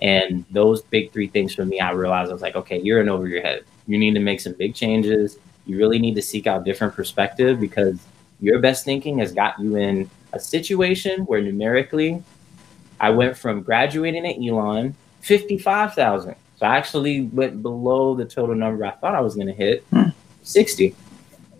And those big three things for me, I realized I was like, okay, you're in over your head. You need to make some big changes. You really need to seek out different perspective because your best thinking has got you in a situation where numerically, I went from graduating at Elon, 55,000 so I actually went below the total number I thought I was going to hit, hmm. 60,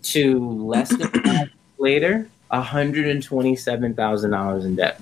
to less than five later, $127,000 in debt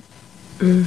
mm.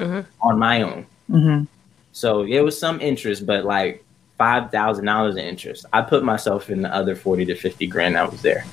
hmm on my own. Mm-hmm. So it was some interest, but like $5,000 in interest. I put myself in the other 40 to 50 grand that was there.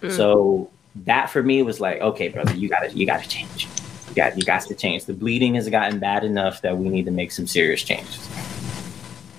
Mm. So that for me was like, okay, brother, you gotta, you gotta change got you got to change. The bleeding has gotten bad enough that we need to make some serious changes.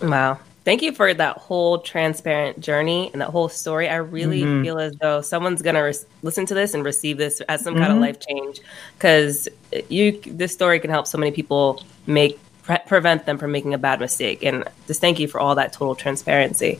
Wow. Thank you for that whole transparent journey and that whole story. I really mm-hmm. feel as though someone's gonna re- listen to this and receive this as some mm-hmm. kind of life change, because you this story can help so many people make pre- prevent them from making a bad mistake. And just thank you for all that total transparency.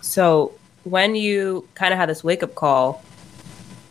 So when you kind of had this wake up call,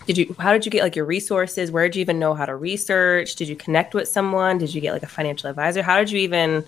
did you how did you get like your resources? Where did you even know how to research? Did you connect with someone? Did you get like a financial advisor? How did you even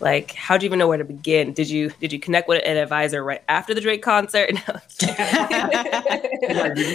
like how did you even know where to begin? Did you did you connect with an advisor right after the drake concert?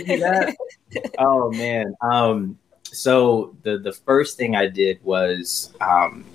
No. oh man. Um so the the first thing i did was um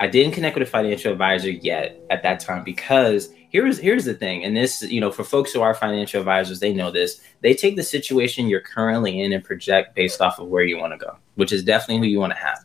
i didn't connect with a financial advisor yet at that time because here's here's the thing and this you know for folks who are financial advisors they know this. They take the situation you're currently in and project based off of where you want to go which is definitely who you want to have.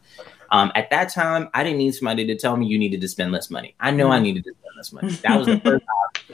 Um, at that time i didn't need somebody to tell me you needed to spend less money. I know i mm-hmm. needed to spend less money. That was the first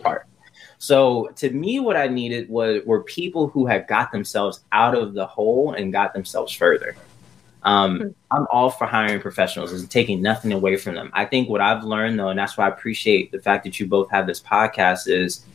part. So to me what i needed was were people who had got themselves out of the hole and got themselves further um, hmm. I'm all for hiring professionals and taking nothing away from them. I think what I've learned though, and that's why I appreciate the fact that you both have this podcast, is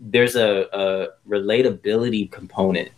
there's a, a relatability component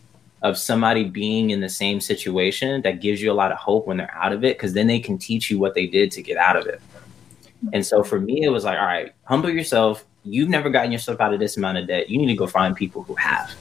of somebody being in the same situation that gives you a lot of hope when they're out of it, because then they can teach you what they did to get out of it. And so for me, it was like, all right, humble yourself. You've never gotten yourself out of this amount of debt. You need to go find people who have.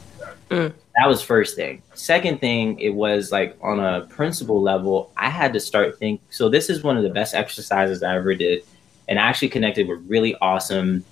Mm. That was first thing. Second thing, it was like on a principle level, I had to start think. So this is one of the best exercises I ever did, and I actually connected with really awesome,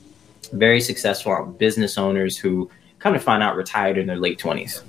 very successful business owners who come to find out retired in their late twenties,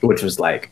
which was like,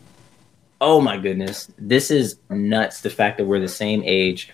oh my goodness, this is nuts. The fact that we're the same age,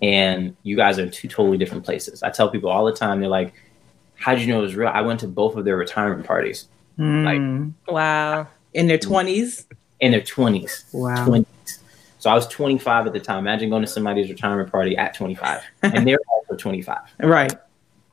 and you guys are in two totally different places. I tell people all the time, they're like, "How'd you know it was real?" I went to both of their retirement parties Mm. Like wow. In their twenties? In their twenties. Wow. 20s. So I was 25 at the time. Imagine going to somebody's retirement party at 25. and they're also 25. Right.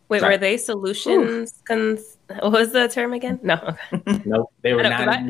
Wait, were they solutions? Cons- what was the term again? No. Okay. nope. They were not.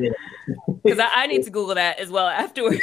Because I, I, need to Google that as well afterwards.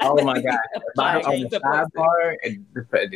oh my God. My, on the sidebar,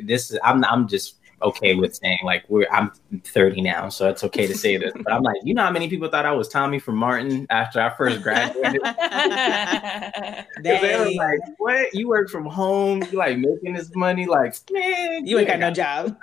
this is, I'm, I'm just okay with saying like we're I'm 30 now, so it's okay to say this. But I'm like, you know how many people thought I was Tommy from Martin after I first graduated? they were like, what? You work from home, you like making this money, like, man, you ain't got no job.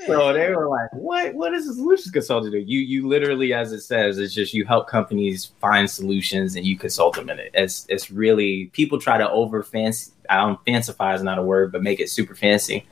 so they were like, "What? What is a solutions consultant do?" You you literally, as it says, it's just you help companies find solutions and you consult them in it. It's it's really people try to over fancy. I don't fancify is not a word, but make it super fancy.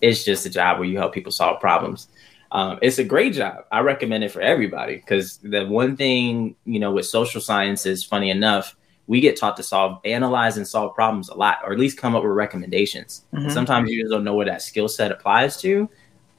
It's just a job where you help people solve problems. Um, it's a great job. I recommend it for everybody because the one thing you know with social sciences, funny enough, we get taught to solve, analyze, and solve problems a lot, or at least come up with recommendations. Mm-hmm. Sometimes you just don't know where that skill set applies to.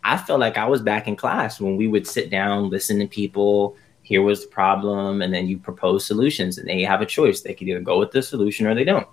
I felt like I was back in class when we would sit down, listen to people, here was the problem, and then you propose solutions, and they have a choice. They could either go with the solution or they don't.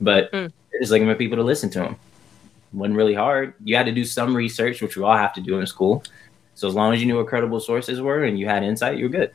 But mm. it's looking for people to listen to them. It wasn't really hard. You had to do some research, which we all have to do in school. So as long as you knew what credible sources were and you had insight, you were good.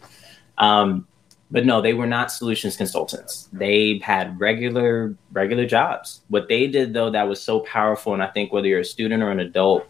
Um, but no, they were not solutions consultants. They had regular regular jobs. What they did though that was so powerful, and I think whether you're a student or an adult,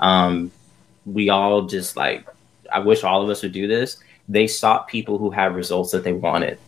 um, we all just like, I wish all of us would do this. They sought people who had results that they wanted.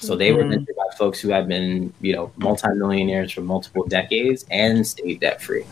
So they mm-hmm. were mentored by folks who had been, you know, multimillionaires for multiple decades and stayed debt free.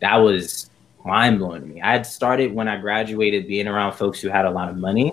That was mind blowing to me. I had started when I graduated being around folks who had a lot of money.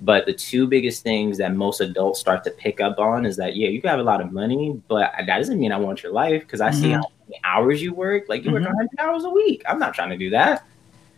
But the two biggest things that most adults start to pick up on is that, yeah, you can have a lot of money, but that doesn't mean I want your life because I mm-hmm. see how hours you work. Like you mm-hmm. work 100 hours a week. I'm not trying to do that.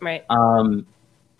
Right. Um,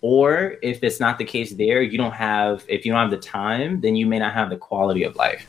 or if it's not the case there, you don't have, if you don't have the time, then you may not have the quality of life.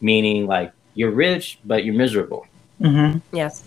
Meaning, like, you're rich, but you're miserable. Mm-hmm. Yes.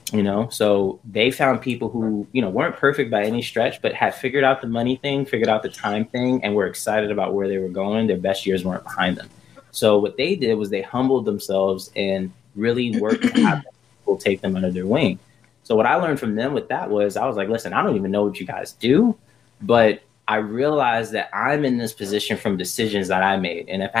You know, so they found people who, you know, weren't perfect by any stretch, but had figured out the money thing, figured out the time thing, and were excited about where they were going. Their best years weren't behind them. So what they did was they humbled themselves and really worked to have will take them under their wing. So what I learned from them with that was I was like, listen, I don't even know what you guys do, but I realized that I'm in this position from decisions that I made. And if I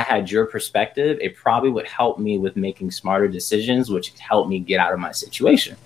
had your perspective, it probably would help me with making smarter decisions, which helped me get out of my situation.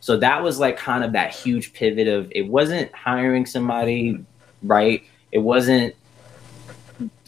So that was like kind of that huge pivot of it wasn't hiring somebody, right? It wasn't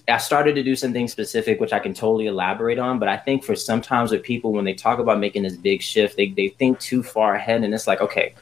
I started to do something specific, which I can totally elaborate on. But I think for sometimes with people, when they talk about making this big shift, they, they think too far ahead. And it's like, okay,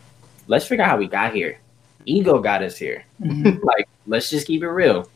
let's figure out how we got here. Ego got us here. Mm-hmm. like, let's just keep it real.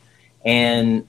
And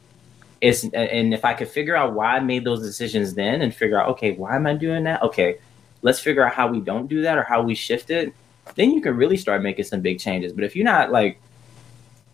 it's, and if I could figure out why I made those decisions then and figure out, okay, why am I doing that? Okay, let's figure out how we don't do that or how we shift it. Then you can really start making some big changes. But if you're not like,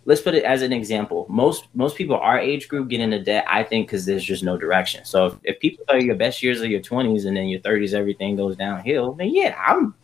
let's put it as an example. Most most people our age group get into debt, I think, because there's just no direction. So if, if people tell you your best years are your 20s and then your 30s everything goes downhill, then yeah, I'm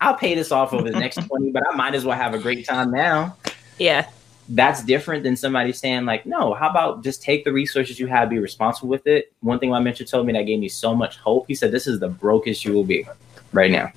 I'll pay this off over the next 20, but I might as well have a great time now. Yeah. That's different than somebody saying, like, no, how about just take the resources you have, be responsible with it. One thing my mentor told me that gave me so much hope. He said, This is the brokest you will be right now.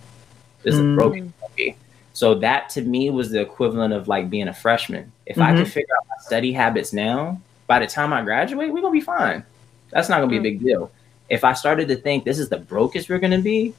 This is mm. you will be. So that to me was the equivalent of like being a freshman. If mm-hmm. I could figure out my study habits now, by the time I graduate, we're gonna be fine. That's not gonna be a mm. big deal. If I started to think this is the brokest we're gonna be,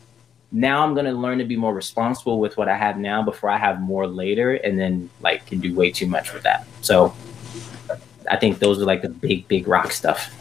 now I'm gonna learn to be more responsible with what I have now before I have more later, and then like can do way too much with that. So I think those are like the big, big rock stuff.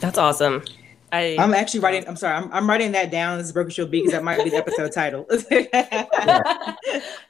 That's awesome. I, am actually writing. I'm sorry. I'm, I'm writing that down. This is Broken Show B because that might be the episode title. yeah, yeah,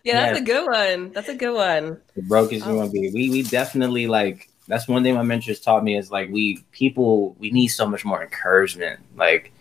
that's a good one. That's a good one. The brokest oh. you want to be. We we definitely like. That's one thing my mentors taught me is like we people we need so much more encouragement. Like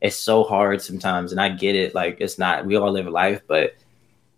it's so hard sometimes, and I get it. Like it's not. We all live a life, but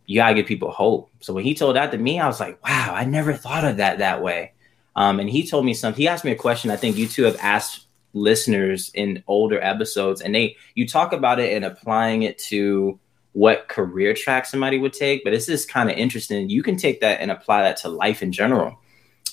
you gotta give people hope. So when he told that to me, I was like, wow, I never thought of that that way. Um, and he told me something. He asked me a question. I think you two have asked listeners in older episodes and they you talk about it and applying it to what career track somebody would take but this is kind of interesting. You can take that and apply that to life in general.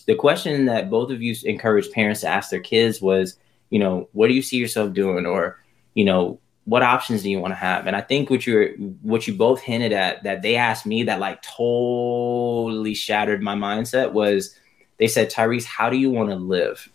The question that both of you encouraged parents to ask their kids was you know what do you see yourself doing? Or you know what options do you want to have? And i think what you're what you both hinted at that they asked me that like totally shattered my mindset was they said tyrese how do you want to live?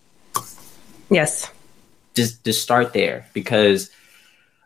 Yes just to start there because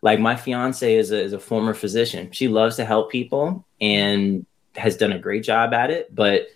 Like my fiance is a, is a former physician. She loves to help people and has done a great job at it. But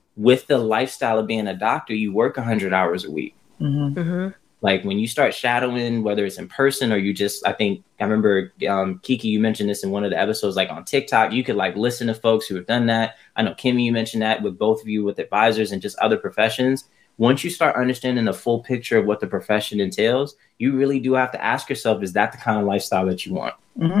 with the lifestyle of being a doctor, you work 100 hours a week. Mm-hmm. Mm-hmm. Like when you start shadowing, whether it's in person or you just, I think, I remember um, Kiki, you mentioned this in one of the episodes, like on TikTok, you could like listen to folks who have done that. I know Kemi, you mentioned that with both of you with advisors and just other professions. Once you start understanding the full picture of what the profession entails, you really do have to ask yourself, is that the kind of lifestyle that you want? Mm-hmm.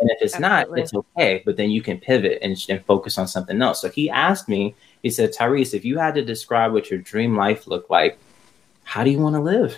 And if it's Absolutely. not, it's okay. But then you can pivot and, and focus on something else. So he asked me, he said, Tyrese, if you had to describe what your dream life looked like, how do you want to live?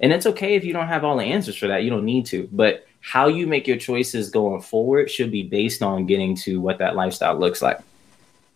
And it's okay if you don't have all the answers for that. You don't need to. But how you make your choices going forward should be based on getting to what that lifestyle looks like.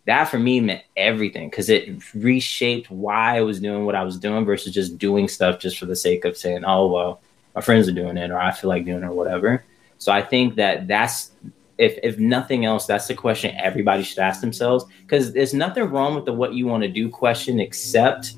That for me meant everything because it reshaped why I was doing what I was doing versus just doing stuff just for the sake of saying, oh, well, my friends are doing it or I feel like doing it or whatever. So I think that that's, if, if nothing else, that's the question everybody should ask themselves because there's nothing wrong with the what you want to do question except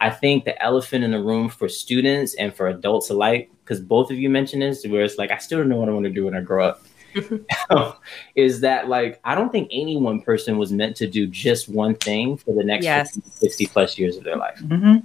I think the elephant in the room for students and for adults alike, because both of you mentioned this, where it's like, I still don't know what I want to do when I grow up. is that like I don't think any one person was meant to do just one thing for the next yes. 50, 60 plus years of their life. Mm-hmm.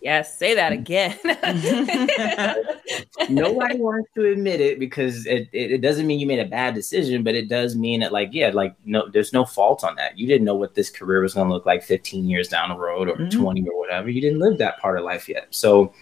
Yes, say that again. Nobody wants to admit it because it, it, it, doesn't mean you made a bad decision, but it does mean that, like, yeah, like, no, there's no fault on that. You didn't know what this career was going to look like 15 years down the road or mm-hmm. 20 or whatever. You didn't live that part of life yet. So,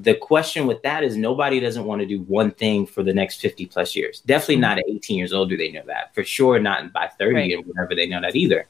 the question with that is nobody doesn't want to do one thing for the next 50 plus years. Definitely mm-hmm. not at 18 years old do they know that. For sure, not by 30 right. or whatever they know that either.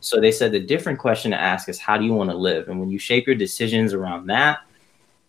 So they said the different question to ask is how do you want to live? And when you shape your decisions around that,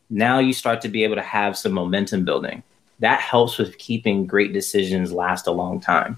now you start to be able to have some momentum building. That helps with keeping great decisions last a long time.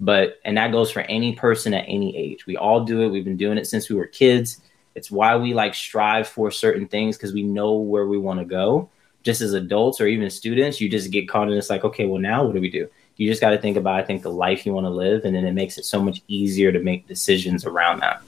But and that goes for any person at any age. We all do it. We've been doing it since we were kids. It's why we like strive for certain things because we know where we want to go. Just as adults or even students, you just get caught in it's like, okay, well, now what do we do? you just got to think about, I think, the life you want to live, and then it makes it so much easier to make decisions around that.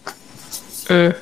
Mm.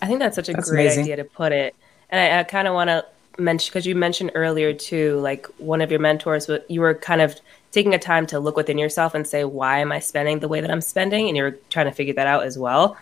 I think that's such a that's great amazing. idea to put it. And I, I kind of want to mention because you mentioned earlier too, like one of your mentors, you were kind of taking a time to look within yourself and say, why am I spending the way that I'm spending? And you're trying to figure that out as well.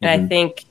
And mm-hmm. I think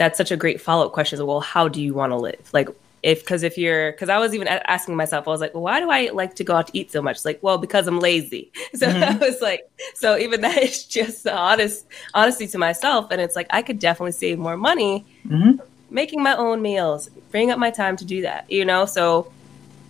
that's such a great follow up question. Well, how do you want to live? Like, if because if you're because I was even asking myself, I was like, well, why do I like to go out to eat so much? It's like, well, because I'm lazy. So mm-hmm. I was like, so even that is just the honest honesty to myself, and it's like I could definitely save more money mm-hmm. making my own meals, freeing up my time to do that. You know, so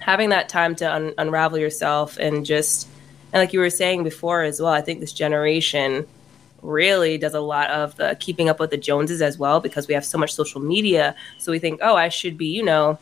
having that time to un- unravel yourself and just and like you were saying before as well, I think this generation really does a lot of the keeping up with the Joneses as well because we have so much social media. So we think, oh, I should be, you know,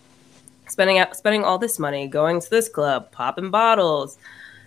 spending out spending all this money, going to this club, popping bottles,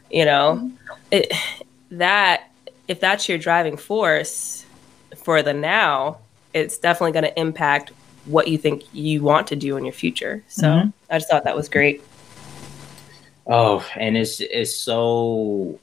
you know, mm-hmm. it, that if that's your driving force for the now, it's definitely going to impact what you think you want to do in your future. So mm-hmm. I just thought that was great. Oh, and it's it's so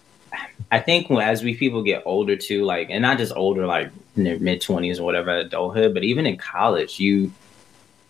I think as we people get older too, like, and not just older, like in their mid twenties or whatever, adulthood, but even in college, you,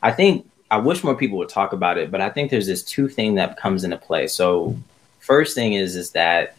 I think I wish more people would talk about it, but I think there's this two thing that comes into play. So, first thing is is that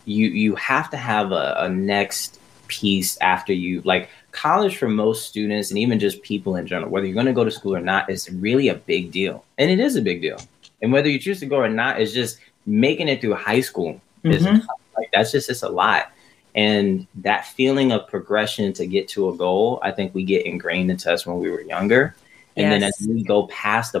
you you have to have a, a next piece after you like college for most students and even just people in general, whether you're going to go to school or not, is really a big deal, and it is a big deal. And whether you choose to go or not, is just making it through high school mm-hmm. like that's just it's a lot. And that feeling of progression to get to a goal, I think we get ingrained into us when we were younger. And yes. then as we go past the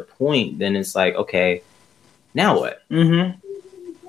point, then it's like, okay, now what? Mm-hmm.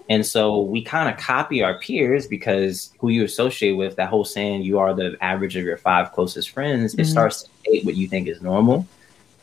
And so we kind of copy our peers because who you associate with, that whole saying, you are the average of your five closest friends, mm-hmm. it starts to date what you think is normal.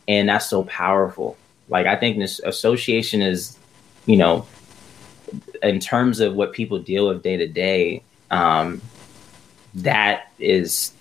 And that's so powerful. Like, I think this association is, you know, in terms of what people deal with day to day, um, that is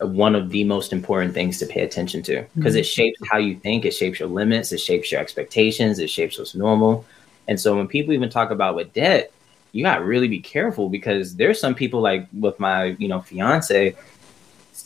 one of the most important things to pay attention to because mm-hmm. it shapes how you think, it shapes your limits, it shapes your expectations, it shapes what's normal. And so when people even talk about with debt, you got to really be careful because there's some people like with my, you know, fiance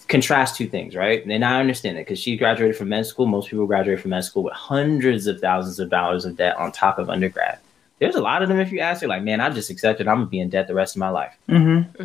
contrast two things, right? And I understand it because she graduated from med school. Most people graduate from med school with hundreds of thousands of dollars of debt on top of undergrad. There's a lot of them. If you ask, they're like, man, I just accepted I'm gonna be in debt the rest of my life, Mm-hmm.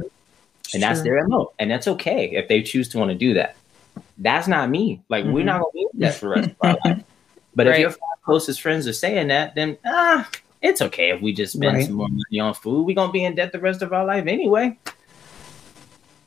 and that's their mo, and that's okay if they choose to want to do that. That's not me. Like we're Mhm. not gonna be in debt for the rest of our life. But if your five closest friends are saying that, then ah, it's okay if we just spend Right. some more money on food. We're gonna be in debt the rest of our life anyway.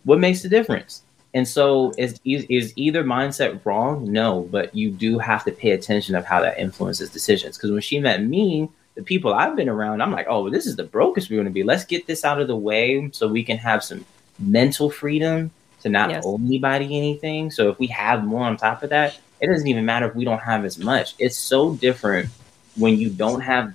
What makes the difference? And so is is either mindset wrong? No, but you do have to pay attention of how that influences decisions. Because when she met me, the people I've been around, I'm like, oh, this is the brokest we're going to be. Let's get this out of the way so we can have some mental freedom to not Yes. owe anybody anything. So if we have more on top of that, it doesn't even matter if we don't have as much. It's so different when you don't have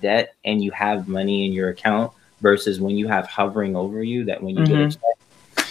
debt and you have money in your account versus when you have hovering over you that when you get a Mhm. check,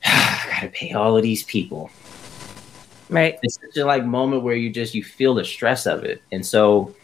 I gotta pay all of these people Right. it's such a like moment where you just you feel the stress of it and so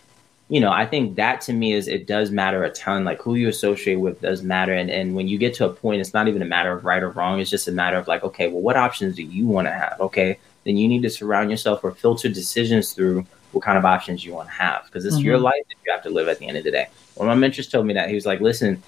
you know i think that to me is it does matter a ton like who you associate with does matter. And, and when you get to a point it's not even a matter of right or wrong. It's just a matter of like okay well what options do you want to have? Okay then you need to surround yourself or filter decisions through what kind of options you want to have because it's your Mhm. life that you have to live at the end of the day. One of my mentors told me that. He was like listen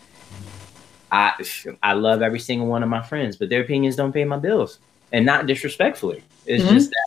i i love every single one of my friends but their opinions don't pay my bills. And not disrespectfully. It's Mhm. just that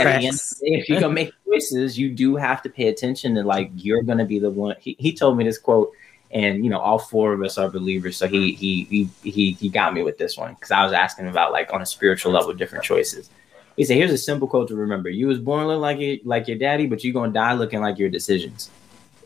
at the end of the day, if you're gonna make choices, you do have to pay attention to like you're gonna be the one. He, he told me this quote, and you know, all four of us are believers, so he he he he, he got me with this one because I was asking about like on a spiritual level different choices. He said, "Here's a simple quote to remember: You was born looking like your like your daddy, but you're gonna die looking like your decisions."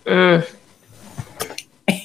Mm.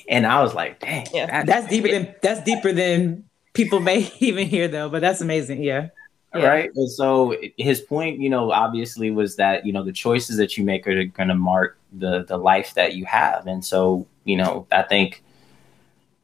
And I was like, "Dang, Yeah. that- That's deeper than that's deeper than people may even hear though. But that's amazing. Yeah. Yeah. right? And so his point you know obviously was that you know the choices that you make are going to mark the the life that you have. And so you know i think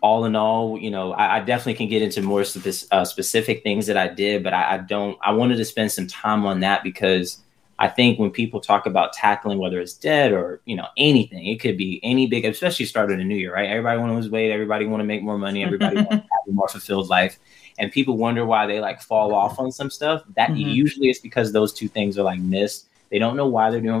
all in all you know i, I definitely can get into more spe- uh, specific things that i did but I, I don't i wanted to spend some time on that because i think when people talk about tackling whether it's debt or you know anything it could be any big especially starting a new year right? Everybody want to lose weight everybody want to make more money everybody want to have a more fulfilled life and people wonder why they like fall off on some stuff that Mhm. usually it's because those two things are like missed. They don't know why they're doing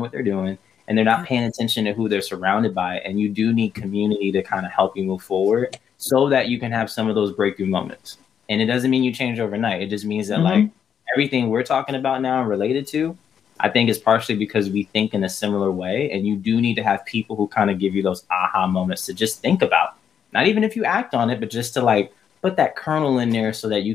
what they're doing and they're not paying attention to who they're surrounded by and you do need community to kind of help you move forward so that you can have some of those breakthrough moments. And it doesn't mean you change overnight. It just means that Mhm. like everything we're talking about now and related to i think is partially because we think in a similar way and you do need to have people who kind of give you those aha moments to just think about. Not even if you act on it but just to like put that kernel in there so that you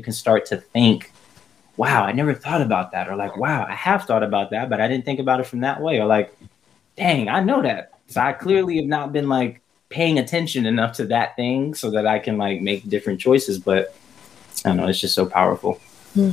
can start to think wow i never thought about that or like wow i have thought about that but i didn't think about it from that way or like dang i know that so i clearly have not been like paying attention enough to that thing so that i can like make different choices but i don't know it's just so powerful hmm.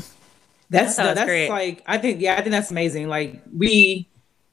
That's That that's great. like I think yeah I think that's amazing. Like we,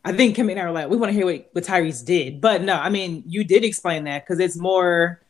I think Kim and I were like we want to hear what, what Tyrese did, but no, I mean you did explain that because it's more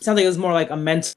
sounds like it was more like a mental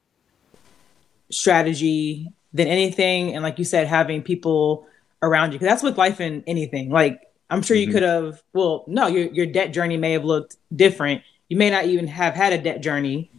strategy than anything, and like you said, having people around you because that's with life and anything. Like I'm sure you Mhm. could have well no your your debt journey may have looked different. You may not even have had a debt journey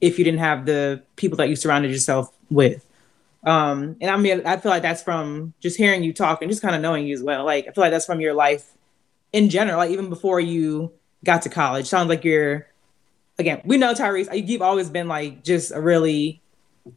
if you didn't have the people that you surrounded yourself with. Um, and I mean, I feel like that's from just hearing you talk and just kind of knowing you as well. Like, I feel like that's from your life in general, like even before you got to college. Sounds like you're, again, we know Tyrese, you've always been like just a really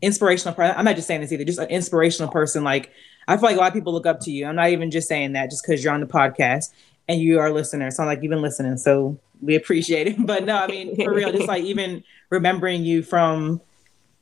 inspirational person. I'm not just saying this either, just an inspirational person. Like, I feel like a lot of people look up to you. I'm not even just saying that just because you're on the podcast and you are a listener. It sounds like you've been listening. So we appreciate it. But no, I mean, for real, just like even remembering you from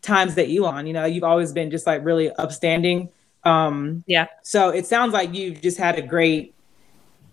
times that you on, you know, you've always been just like really upstanding. Um, Yeah. So it sounds like you've just had a great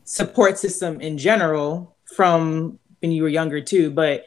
support system in general from when you were younger too, but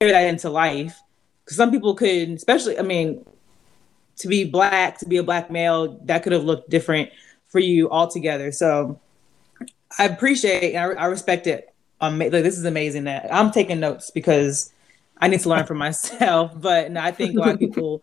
carry that into life. Because some people could, especially, I mean, to be black, to be a black male, that could have looked different for you altogether. So I appreciate and I, I respect it. Um, like, this is amazing that I'm taking notes because I need to learn for myself. But no, I think a lot of people,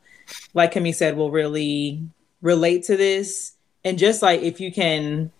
like Kemi said, will really relate to this. And just like if you can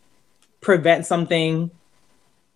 prevent something,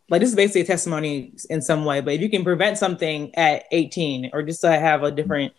like this is basically a testimony in some way, but if you can prevent something at 18 or just to have a different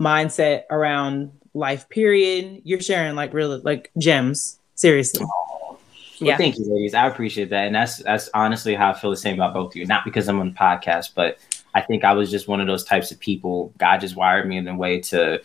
mindset around life, period, you're sharing like really like gems. Seriously. Well, Yeah. thank you, ladies. I appreciate that, and that's that's honestly how I feel the same about both of you. Not because I'm on the podcast, but I think I was just one of those types of people. God just wired me in a way to.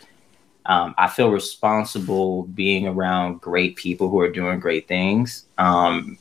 Um, I feel responsible being around great people who are doing great things. Um,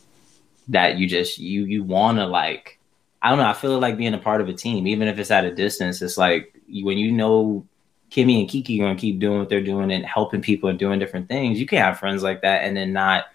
that you just you you want to like. I don't know. I feel like being a part of a team, even if it's at a distance. It's like when you know Kemi and Kiki are gonna keep doing what they're doing and helping people and doing different things. You can't have friends like that and then not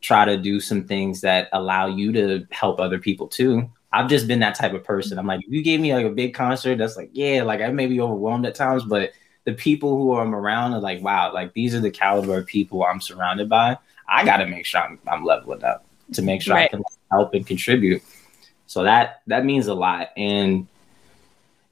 try to do some things that allow you to help other people too. I've just been that type of person. I'm like, if you gave me like a big concert, that's like, yeah, like I may be overwhelmed at times, but the people who I'm around are like, wow, like these are the caliber of people I'm surrounded by. I got to make sure I'm, I'm leveling up to make sure right. I can help and contribute. So that that means a lot. And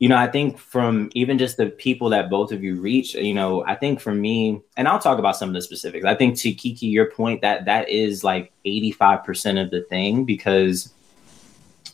you know, I think from even just the people that both of you reach, you know, I think for me, and I'll talk about some of the specifics. I think to Kiki, your point that that is like 85% of the thing because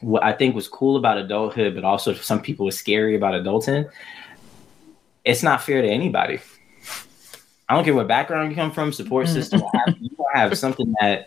what I think was cool about adulthood, but also some people was scary about adulting. It's not fair to anybody. I don't care what background you come from, support mm. system. you have something that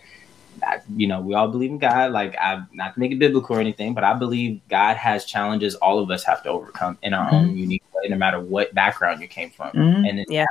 you know, we all believe in God. Like, I'm not to make it biblical or anything, but I believe God has challenges all of us have to overcome in our mm-hmm. own unique way, no matter what background you came from. Mm-hmm. And yeah,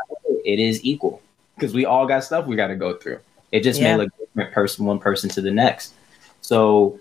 it is equal because we all got stuff we got to go through. It just yeah. may look different person, one person to the next. So,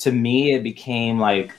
to me, it became like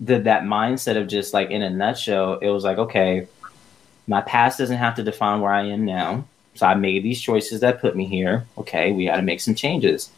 the that mindset of just like in a nutshell, it was like, okay, my past doesn't have to define where I am now so I made these choices that put me here. Okay, we got to make some changes.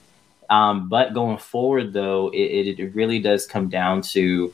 Um, but going forward, though, it, it, really does come down to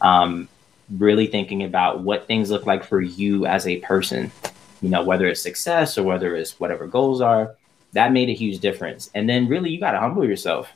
um, really thinking about what things look like for you as a person. You know, whether it's success or whether it's whatever goals are, that made a huge difference. And then really, you got to humble yourself.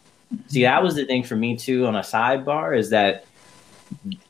See, that was the thing for me too. On a sidebar, is that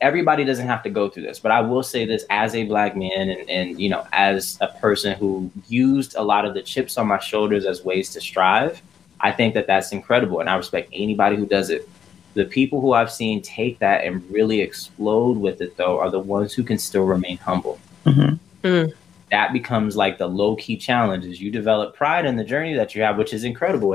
everybody doesn't have to go through this, but I will say this as a black man and, and you know, as a person who used a lot of the chips on my shoulders as ways to strive, I think that that's incredible. And I respect anybody who does it. The people who I've seen take that and really explode with it, though, are the ones who can still remain humble. Mm-hmm. Mm. That becomes like the low key challenge is you develop pride in the journey that you have, which is incredible.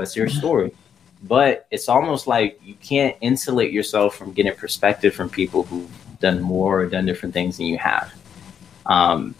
It's your story but it's almost like you can't insulate yourself from getting perspective from people who've done more or done different things than you have. Um,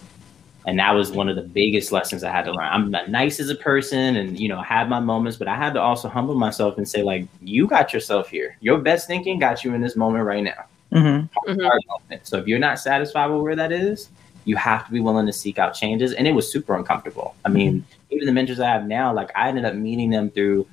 and that was one of the biggest lessons I had to learn. I'm not nice as a person, and you know, had my moments, but I had to also humble myself and say, like, you got yourself here. Your best thinking got you in this moment right now. Mm-hmm. Mm-hmm. So if you're not satisfied with where that is, you have to be willing to seek out changes. And it was super uncomfortable. I mean, mm-hmm. even the mentors I have now, like I ended up meeting them through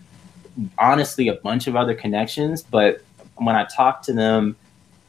honestly a bunch of other connections, but when I talked to them,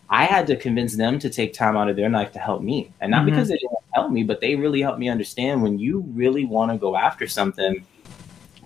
I had to convince them to take time out of their life to help me. And not mm-hmm. because they didn't help me, but they really helped me understand when you really want to go after something,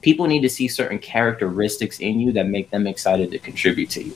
people need to see certain characteristics in you that make them excited to contribute to you.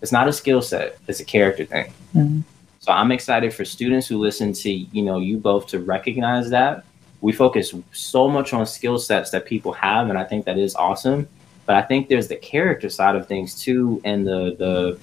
It's not a skill set, it's a character thing. Mm-hmm. So I'm excited for students who listen to, you know, you both to recognize that. We focus so much on skill sets that people have, and I think that is awesome. But I think there's the character side of things too, and the the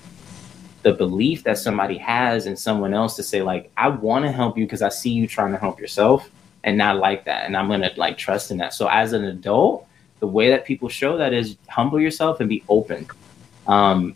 the belief that somebody has in someone else to say like, I want to help you because I see you trying to help yourself, and not like that, and I'm gonna like trust in that. So as an adult, the way that people show that is humble yourself and be open. Um,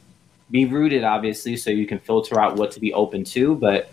be rooted, obviously, so you can filter out what to be open to. But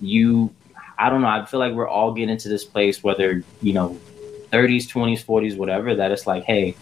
you, I don't know. I feel like we're all getting to this place, whether you know, 30s, 20s, 40s, whatever. That it's like, hey,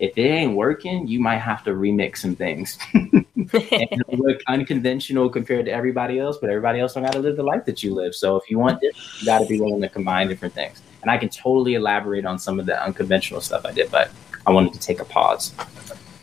if it ain't working, you might have to remix some things. and look unconventional compared to everybody else, but everybody else don't got to live the life that you live. So if you want this, you got to be willing to combine different things. And I can totally elaborate on some of the unconventional stuff I did, but I wanted to take a pause.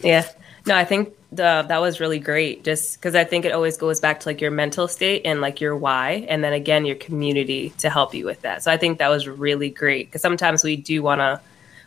Yeah. No, I think the, that was really great just because I think it always goes back to like your mental state and like your why. And then again, your community to help you with that. So I think that was really great because sometimes we do want to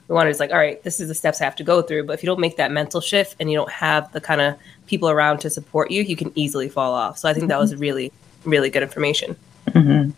to just like, all right, this is the steps I have to go through. But if you don't make that mental shift and you don't have the kind of people around to support you, you can easily fall off. So I think mm-hmm. that was really, really good information. Mm-hmm.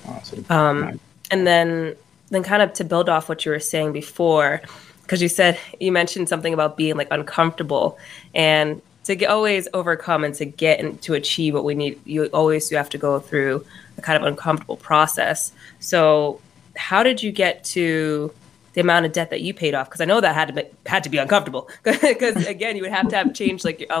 Awesome. Um, and then, then kind of to build off what you were saying before, because you said you mentioned something about being like uncomfortable and to get, always overcome and to get and to achieve what we need, you always you have to go through a kind of uncomfortable process. So, how did you get to the amount of debt that you paid off because I know that had to be, had to be uncomfortable because again you would have to have changed like a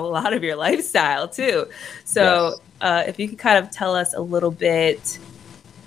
lot of your lifestyle too. So yes. uh, if you could kind of tell us a little bit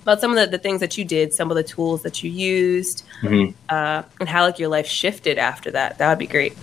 about some of the, the things that you did, some of the tools that you used, mm-hmm. uh, and how like your life shifted after that, that would be great.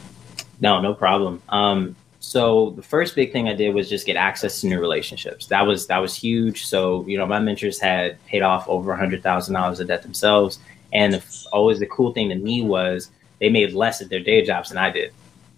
No, no problem. Um, so the first big thing I did was just get access to new relationships. That was that was huge. So you know, my mentors had paid off over a hundred thousand dollars of debt themselves, and the, always the cool thing to me was they made less at their day jobs than I did,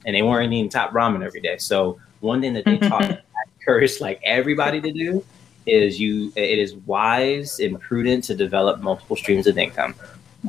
and they weren't eating top ramen every day. So one thing that they taught me, encouraged like everybody to do, is you. It is wise and prudent to develop multiple streams of income.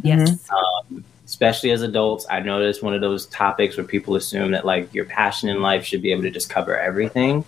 Yes. Um, especially as adults, I know it's one of those topics where people assume that like your passion in life should be able to just cover everything.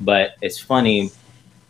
But it's funny.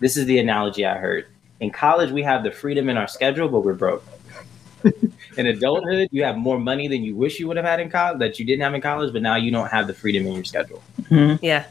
This is the analogy I heard. In college, we have the freedom in our schedule, but we're broke. in adulthood, you have more money than you wish you would have had in college that you didn't have in college, but now you don't have the freedom in your schedule. Mm-hmm. Yeah.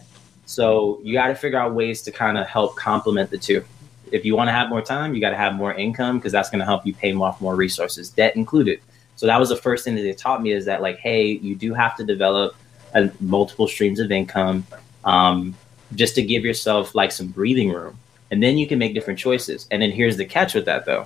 So you got to figure out ways to kind of help complement the two. If you want to have more time, you got to have more income because that's going to help you pay off more resources, debt included. So that was the first thing that they taught me is that like, hey, you do have to develop a, multiple streams of income um, just to give yourself like some breathing room, and then you can make different choices. And then here's the catch with that though.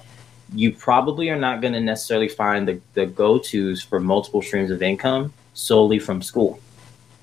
You probably are not going to necessarily find the, the go tos for multiple streams of income solely from school.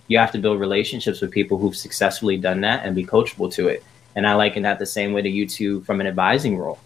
You have to build relationships with people who've successfully done that and be coachable to it. And I liken that the same way to you two from an advising role.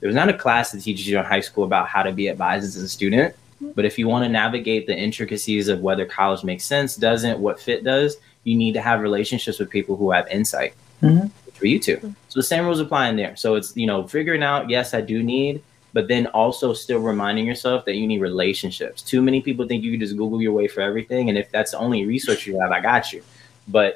There's not a class that teaches you in high school about how to be advised as a student. But if you want to navigate the intricacies of whether college makes sense, doesn't, what fit does, you need to have relationships with people who have insight mm-hmm. for you two So the same rules apply in there. So it's, you know, figuring out, yes, I do need, but then also still reminding yourself that you need relationships. Too many people think you can just Google your way for everything. And if that's the only resource you have, I got you. But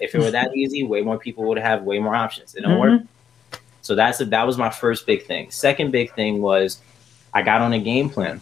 if it were that easy, way more people would have way more options. It don't mm-hmm. work. So that's a, that was my first big thing. Second big thing was I got on a game plan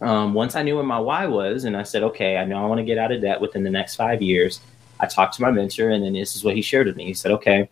um, once I knew where my why was, and I said, okay, I know I want to get out of debt within the next five years. I talked to my mentor, and then this is what he shared with me. He said, okay,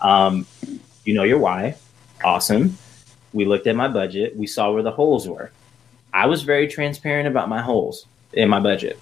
um, you know your why, awesome. We looked at my budget. We saw where the holes were. I was very transparent about my holes in my budget.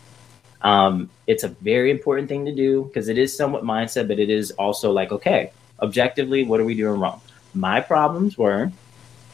Um, it's a very important thing to do because it is somewhat mindset, but it is also like, okay, objectively, what are we doing wrong? My problems were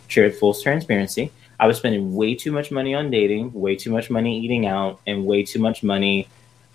shared full transparency I was spending way too much money on dating, way too much money eating out, and way too much money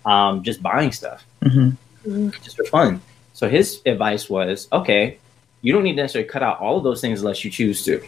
um, just buying stuff mm-hmm. just for fun. So his advice was, okay, you don't need to necessarily cut out all of those things unless you choose to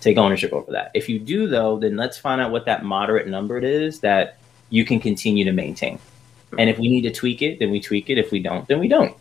take ownership over that. If you do, though, then let's find out what that moderate number it is that you can continue to maintain. And if we need to tweak it, then we tweak it. If we don't, then we don't.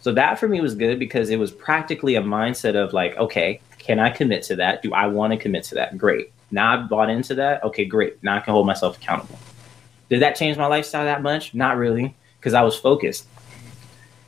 So that for me was good because it was practically a mindset of like, okay, can I commit to that? Do I want to commit to that? Great. Now I've bought into that. Okay, great. Now I can hold myself accountable. Did that change my lifestyle that much? Not really, because I was focused.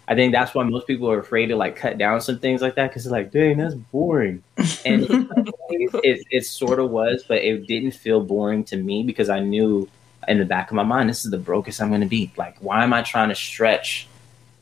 I think that's why most people are afraid to like cut down some things like that because like, dang, that's boring. And it, it, it, sort of was, but it didn't feel boring to me because I knew in the back of my mind, this is the brokest I'm going to be. Like, why am I trying to stretch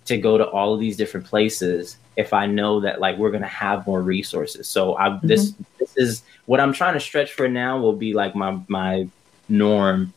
to go to all of these different places if I know that like we're gonna have more resources. So I mm-hmm. this this is what I'm trying to stretch for now will be like my my norm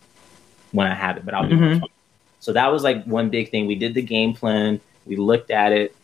when I have it, but I'll mm-hmm. So that was like one big thing. We did the game plan, we looked at it.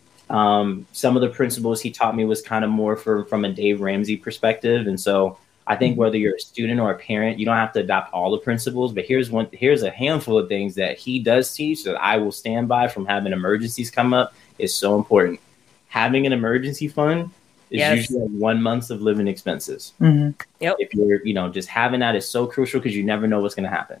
Um, some of the principles he taught me was kind of more for from a Dave Ramsey perspective. And so I think mm-hmm. whether you're a student or a parent, you don't have to adopt all the principles, but here's one here's a handful of things that he does teach that I will stand by from having emergencies come up is so important having an emergency fund is yes. usually like one month of living expenses. Mm-hmm. Yep. If you're, you know, just having that is so crucial because you never know what's going to happen.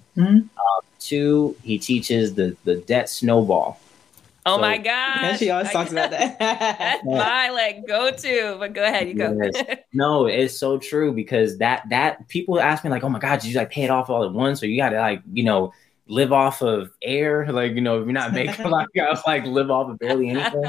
Mm-hmm. Um, two, he teaches the the debt snowball. Oh so, my god! And she always talks about that. That's my like go to. But go ahead, you go. Yes. no, it's so true because that that people ask me like, oh my god, did you like pay it off all at once, or you got to like you know live off of air, like you know if you're not making like like live off of barely anything.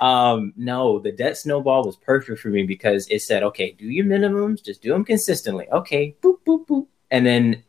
Um, no, the debt snowball was perfect for me because it said, okay, do your minimums, just do them consistently. Okay, boop, boop, boop. And then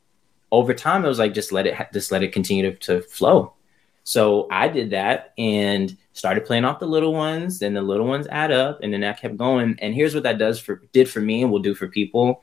over time, it was like, just let it, just let it continue to, to flow. So I did that and started playing off the little ones. Then the little ones add up, and then that kept going. And here's what that does for did for me, and will do for people.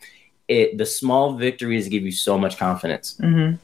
it the small victories give you so much confidence. Mm-hmm.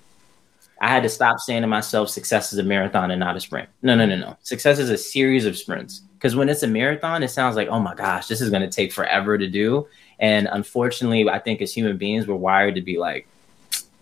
I had to stop saying to myself, success is a marathon and not a sprint. No, no, no, no. Success is a series of sprints. Because when it's a marathon, it sounds like, oh my gosh, this is going to take forever to do. And unfortunately, I think as human beings, we're wired to be like,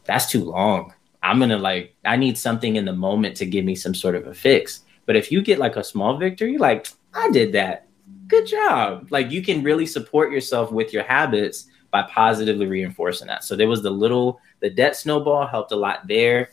that's too long. I'm to like, I need something in the moment to give me some sort of a fix. But if you get like a small victory, like, I did that. Good job. Like, you can really support yourself with your habits by positively reinforcing that. So there was the little, the debt snowball helped a lot there.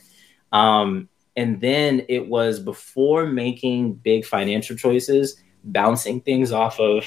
Um, and then it was before making big financial choices, bouncing things off of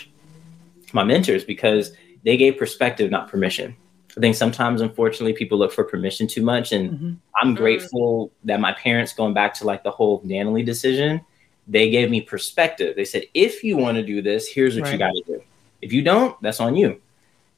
my mentors because they gave perspective, not permission. I think sometimes, unfortunately, people look for permission too much. And mm-hmm. I'm grateful that my parents, going back to like the whole Danieley decision, they gave me perspective. They said, if you want to do this, here's what right. you got to do. If you don't, that's on you.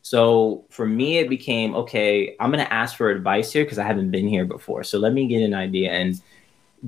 So for me, it became okay, I'm going to ask for advice here because I haven't been here before. So let me get an idea. And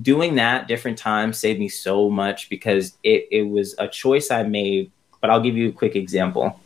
doing that different times saved me so much because it, it was a choice I made. But I'll give you a quick example.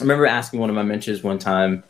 I remember asking one of my mentors one time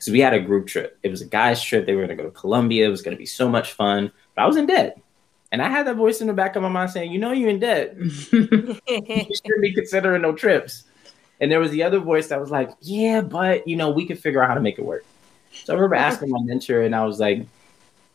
because we had a group trip. It was a guy's trip. They were going to go to Colombia. It was going to be so much fun. But I was in debt. And I had that voice in the back of my mind saying, you know, you're in debt. you shouldn't be considering no trips. And there was the other voice that was like, yeah, but you know, we could figure out how to make it work. So I remember asking my mentor, and I was like,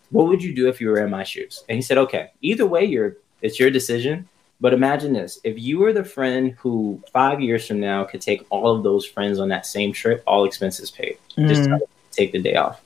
what would you do if you were in my shoes? And he said, okay, either way, you're it's your decision. But imagine this: if you were the friend who five years from now could take all of those friends on that same trip, all expenses paid, mm. just take the day off,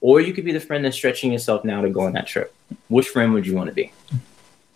or you could be the friend that's stretching yourself now to go on that trip. Which friend would you want to be?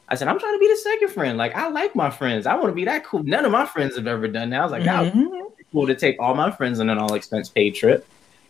I said, I'm trying to be the second friend. Like, I like my friends. I want to be that cool. None of my friends have ever done that. I was like, that mm-hmm. be cool to take all my friends on an all expense paid trip.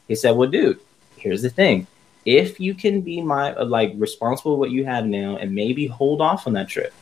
He said, Well, dude, here's the thing. If you can be my uh, like responsible what you have now and maybe hold off on that trip,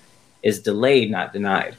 it's delayed, not denied.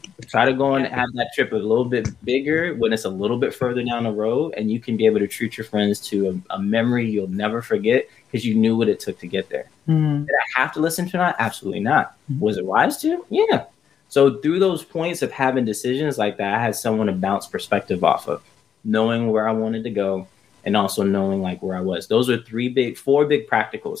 Try to go and have that trip a little bit bigger when it's a little bit further down the road, and you can be able to treat your friends to a, a memory you'll never forget because you knew what it took to get there. Mm-hmm. Did I have to listen to that? Absolutely not. Mm-hmm. Was it wise to? Yeah. So through those points of having decisions like that, I had someone to bounce perspective off of, knowing where I wanted to go, and also knowing like where I was. Those are three big, four big practicals.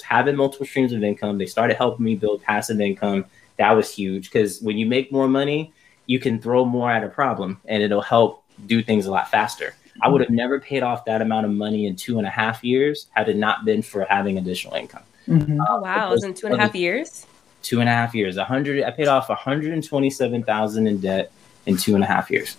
Having multiple streams of income, they started helping me build passive income. That was huge because when you make more money, you can throw more at a problem, and it'll help do things a lot faster. I would have never paid off that amount of money in two and a half years had it not been for having additional income. Mm-hmm. Oh wow! It was in two and a half years. Two and a half years. A hundred. I paid off one hundred and twenty-seven thousand in debt in two and a half years.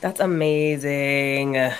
That's amazing.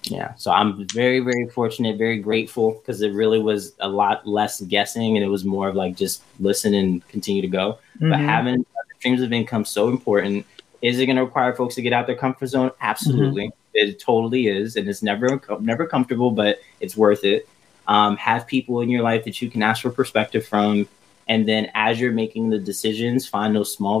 Yeah. So I'm very, very fortunate, very grateful because it really was a lot less guessing and it was more of like just listen and continue to go. Mm-hmm. But having streams of income so important. Is it going to require folks to get out their comfort zone? Absolutely. Mm-hmm. It totally is, and it's never never comfortable, but it's worth it. Um, have people in your life that you can ask for perspective from, and then as you're making the decisions, find those small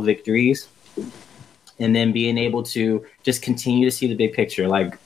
victories, and then being able to just continue to see the big picture. Like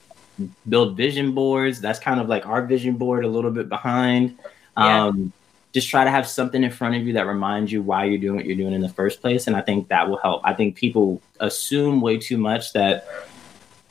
build vision boards. That's kind of like our vision board, a little bit behind. Yeah. Um, just try to have something in front of you that reminds you why you're doing what you're doing in the first place, and I think that will help. I think people assume way too much that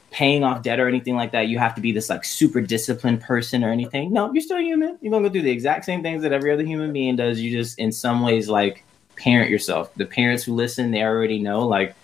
paying off debt or anything like that, you have to be this like super disciplined person or anything. No, you're still human. You're gonna go do the exact same things that every other human being does. You just in some ways like parent yourself. The parents who listen, they already know. Like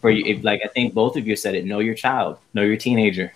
for you, if, like I think both of you said it. Know your child. Know your teenager.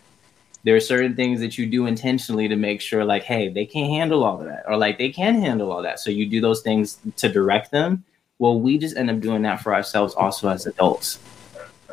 There are certain things that you do intentionally to make sure, like, hey, they can't handle all of that, or like they can handle all that. So you do those things to direct them. Well, we just end up doing that for ourselves also as adults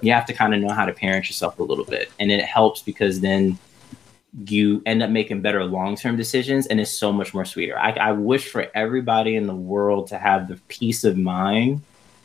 you have to kind of know how to parent yourself a little bit and it helps because then you end up making better long-term decisions and it's so much more sweeter I, I, wish for everybody in the world to have the peace of mind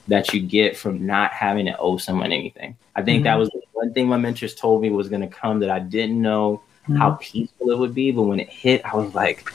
that you get from not having to owe someone anything i think mm-hmm. that was the one thing my mentors told me was going to come that i didn't know mm-hmm. how peaceful it would be but when it hit i was like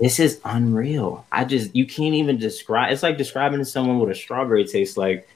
this is unreal i just you can't even describe it's like describing to someone what a strawberry tastes like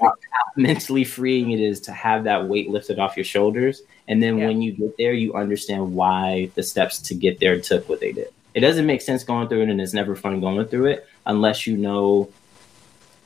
how mentally freeing it is to have that weight lifted off your shoulders. And then yeah. when you get there, you understand why the steps to get there took what they did. It doesn't make sense going through it, and it's never fun going through it unless you know,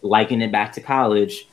liking it back to college,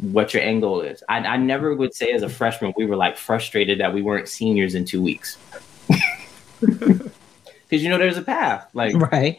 what your end goal is. I, I never would say as a freshman we were like frustrated that we weren't seniors in two weeks. because you know there's a path. Like right,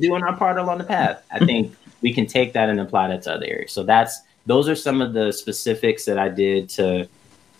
doing our part along the path. I think we can take that and apply that to other areas. So that's those are some of the specifics that I did to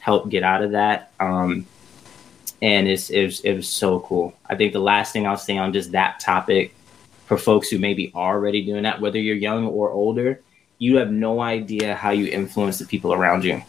help get out of that. Um, and it's, it was, it was so cool. I think the last thing I'll say on just that topic for folks who maybe are already doing that, whether you're young or older, you have no idea how you influence the people around you.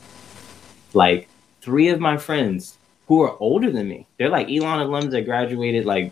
Like three of my friends who are older than me, they're like Elon alums that graduated like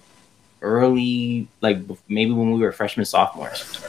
early, like maybe when we were freshmen, sophomores.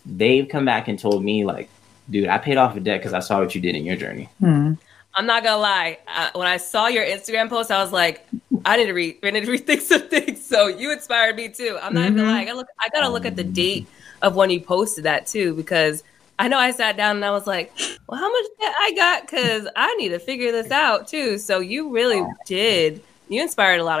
They've come back and told me like, dude, I paid off a debt because I saw what you did in your journey. Hmm. I'm not gonna lie. Uh, when I saw your Instagram post, I was like, I need to read. I need to rethink some things. So you inspired me too. I'm not mm-hmm. even like I look. I gotta look at the date of when you posted that too because I know I sat down and I was like, well, how much debt I got? Because I need to figure this out too. So you really did. You inspired a lot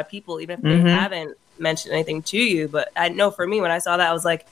of people, even if mm-hmm. they haven't mentioned anything to you. But I know for me, when I saw that, I was like,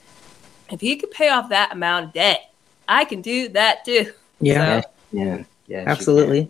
if he could pay off that amount of debt, I can do that too. Yeah. So, yeah. Yeah, absolutely.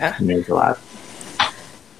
Yeah, it a lot.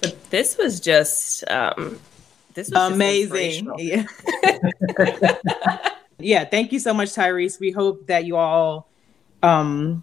But this was just um, this was amazing. Yeah. yeah. Thank you so much, Tyrese. We hope that you all um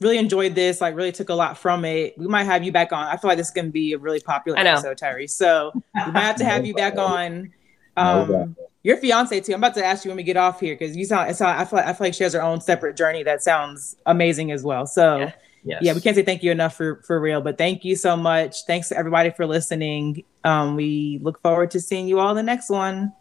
really enjoyed this. Like, really took a lot from it. We might have you back on. I feel like this is going to be a really popular episode, Tyrese. So we might have to have you back on. Um, your fiance too. I'm about to ask you when we get off here because you sound. Sound, I feel. Like, I feel like she has her own separate journey that sounds amazing as well. So. Yeah. Yes. Yeah, we can't say thank you enough for for real, but thank you so much. Thanks to everybody for listening. Um, we look forward to seeing you all in the next one.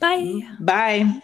Bye. Bye.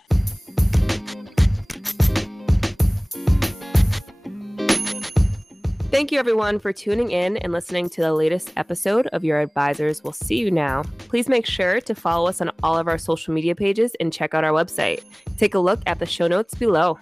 Thank you, everyone, for tuning in and listening to the latest episode of Your Advisors Will See You Now. Please make sure to follow us on all of our social media pages and check out our website. Take a look at the show notes below.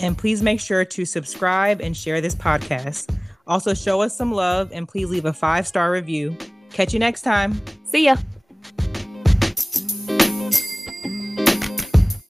And please make sure to subscribe and share this podcast. Also, show us some love and please leave a five star review. Catch you next time. See ya.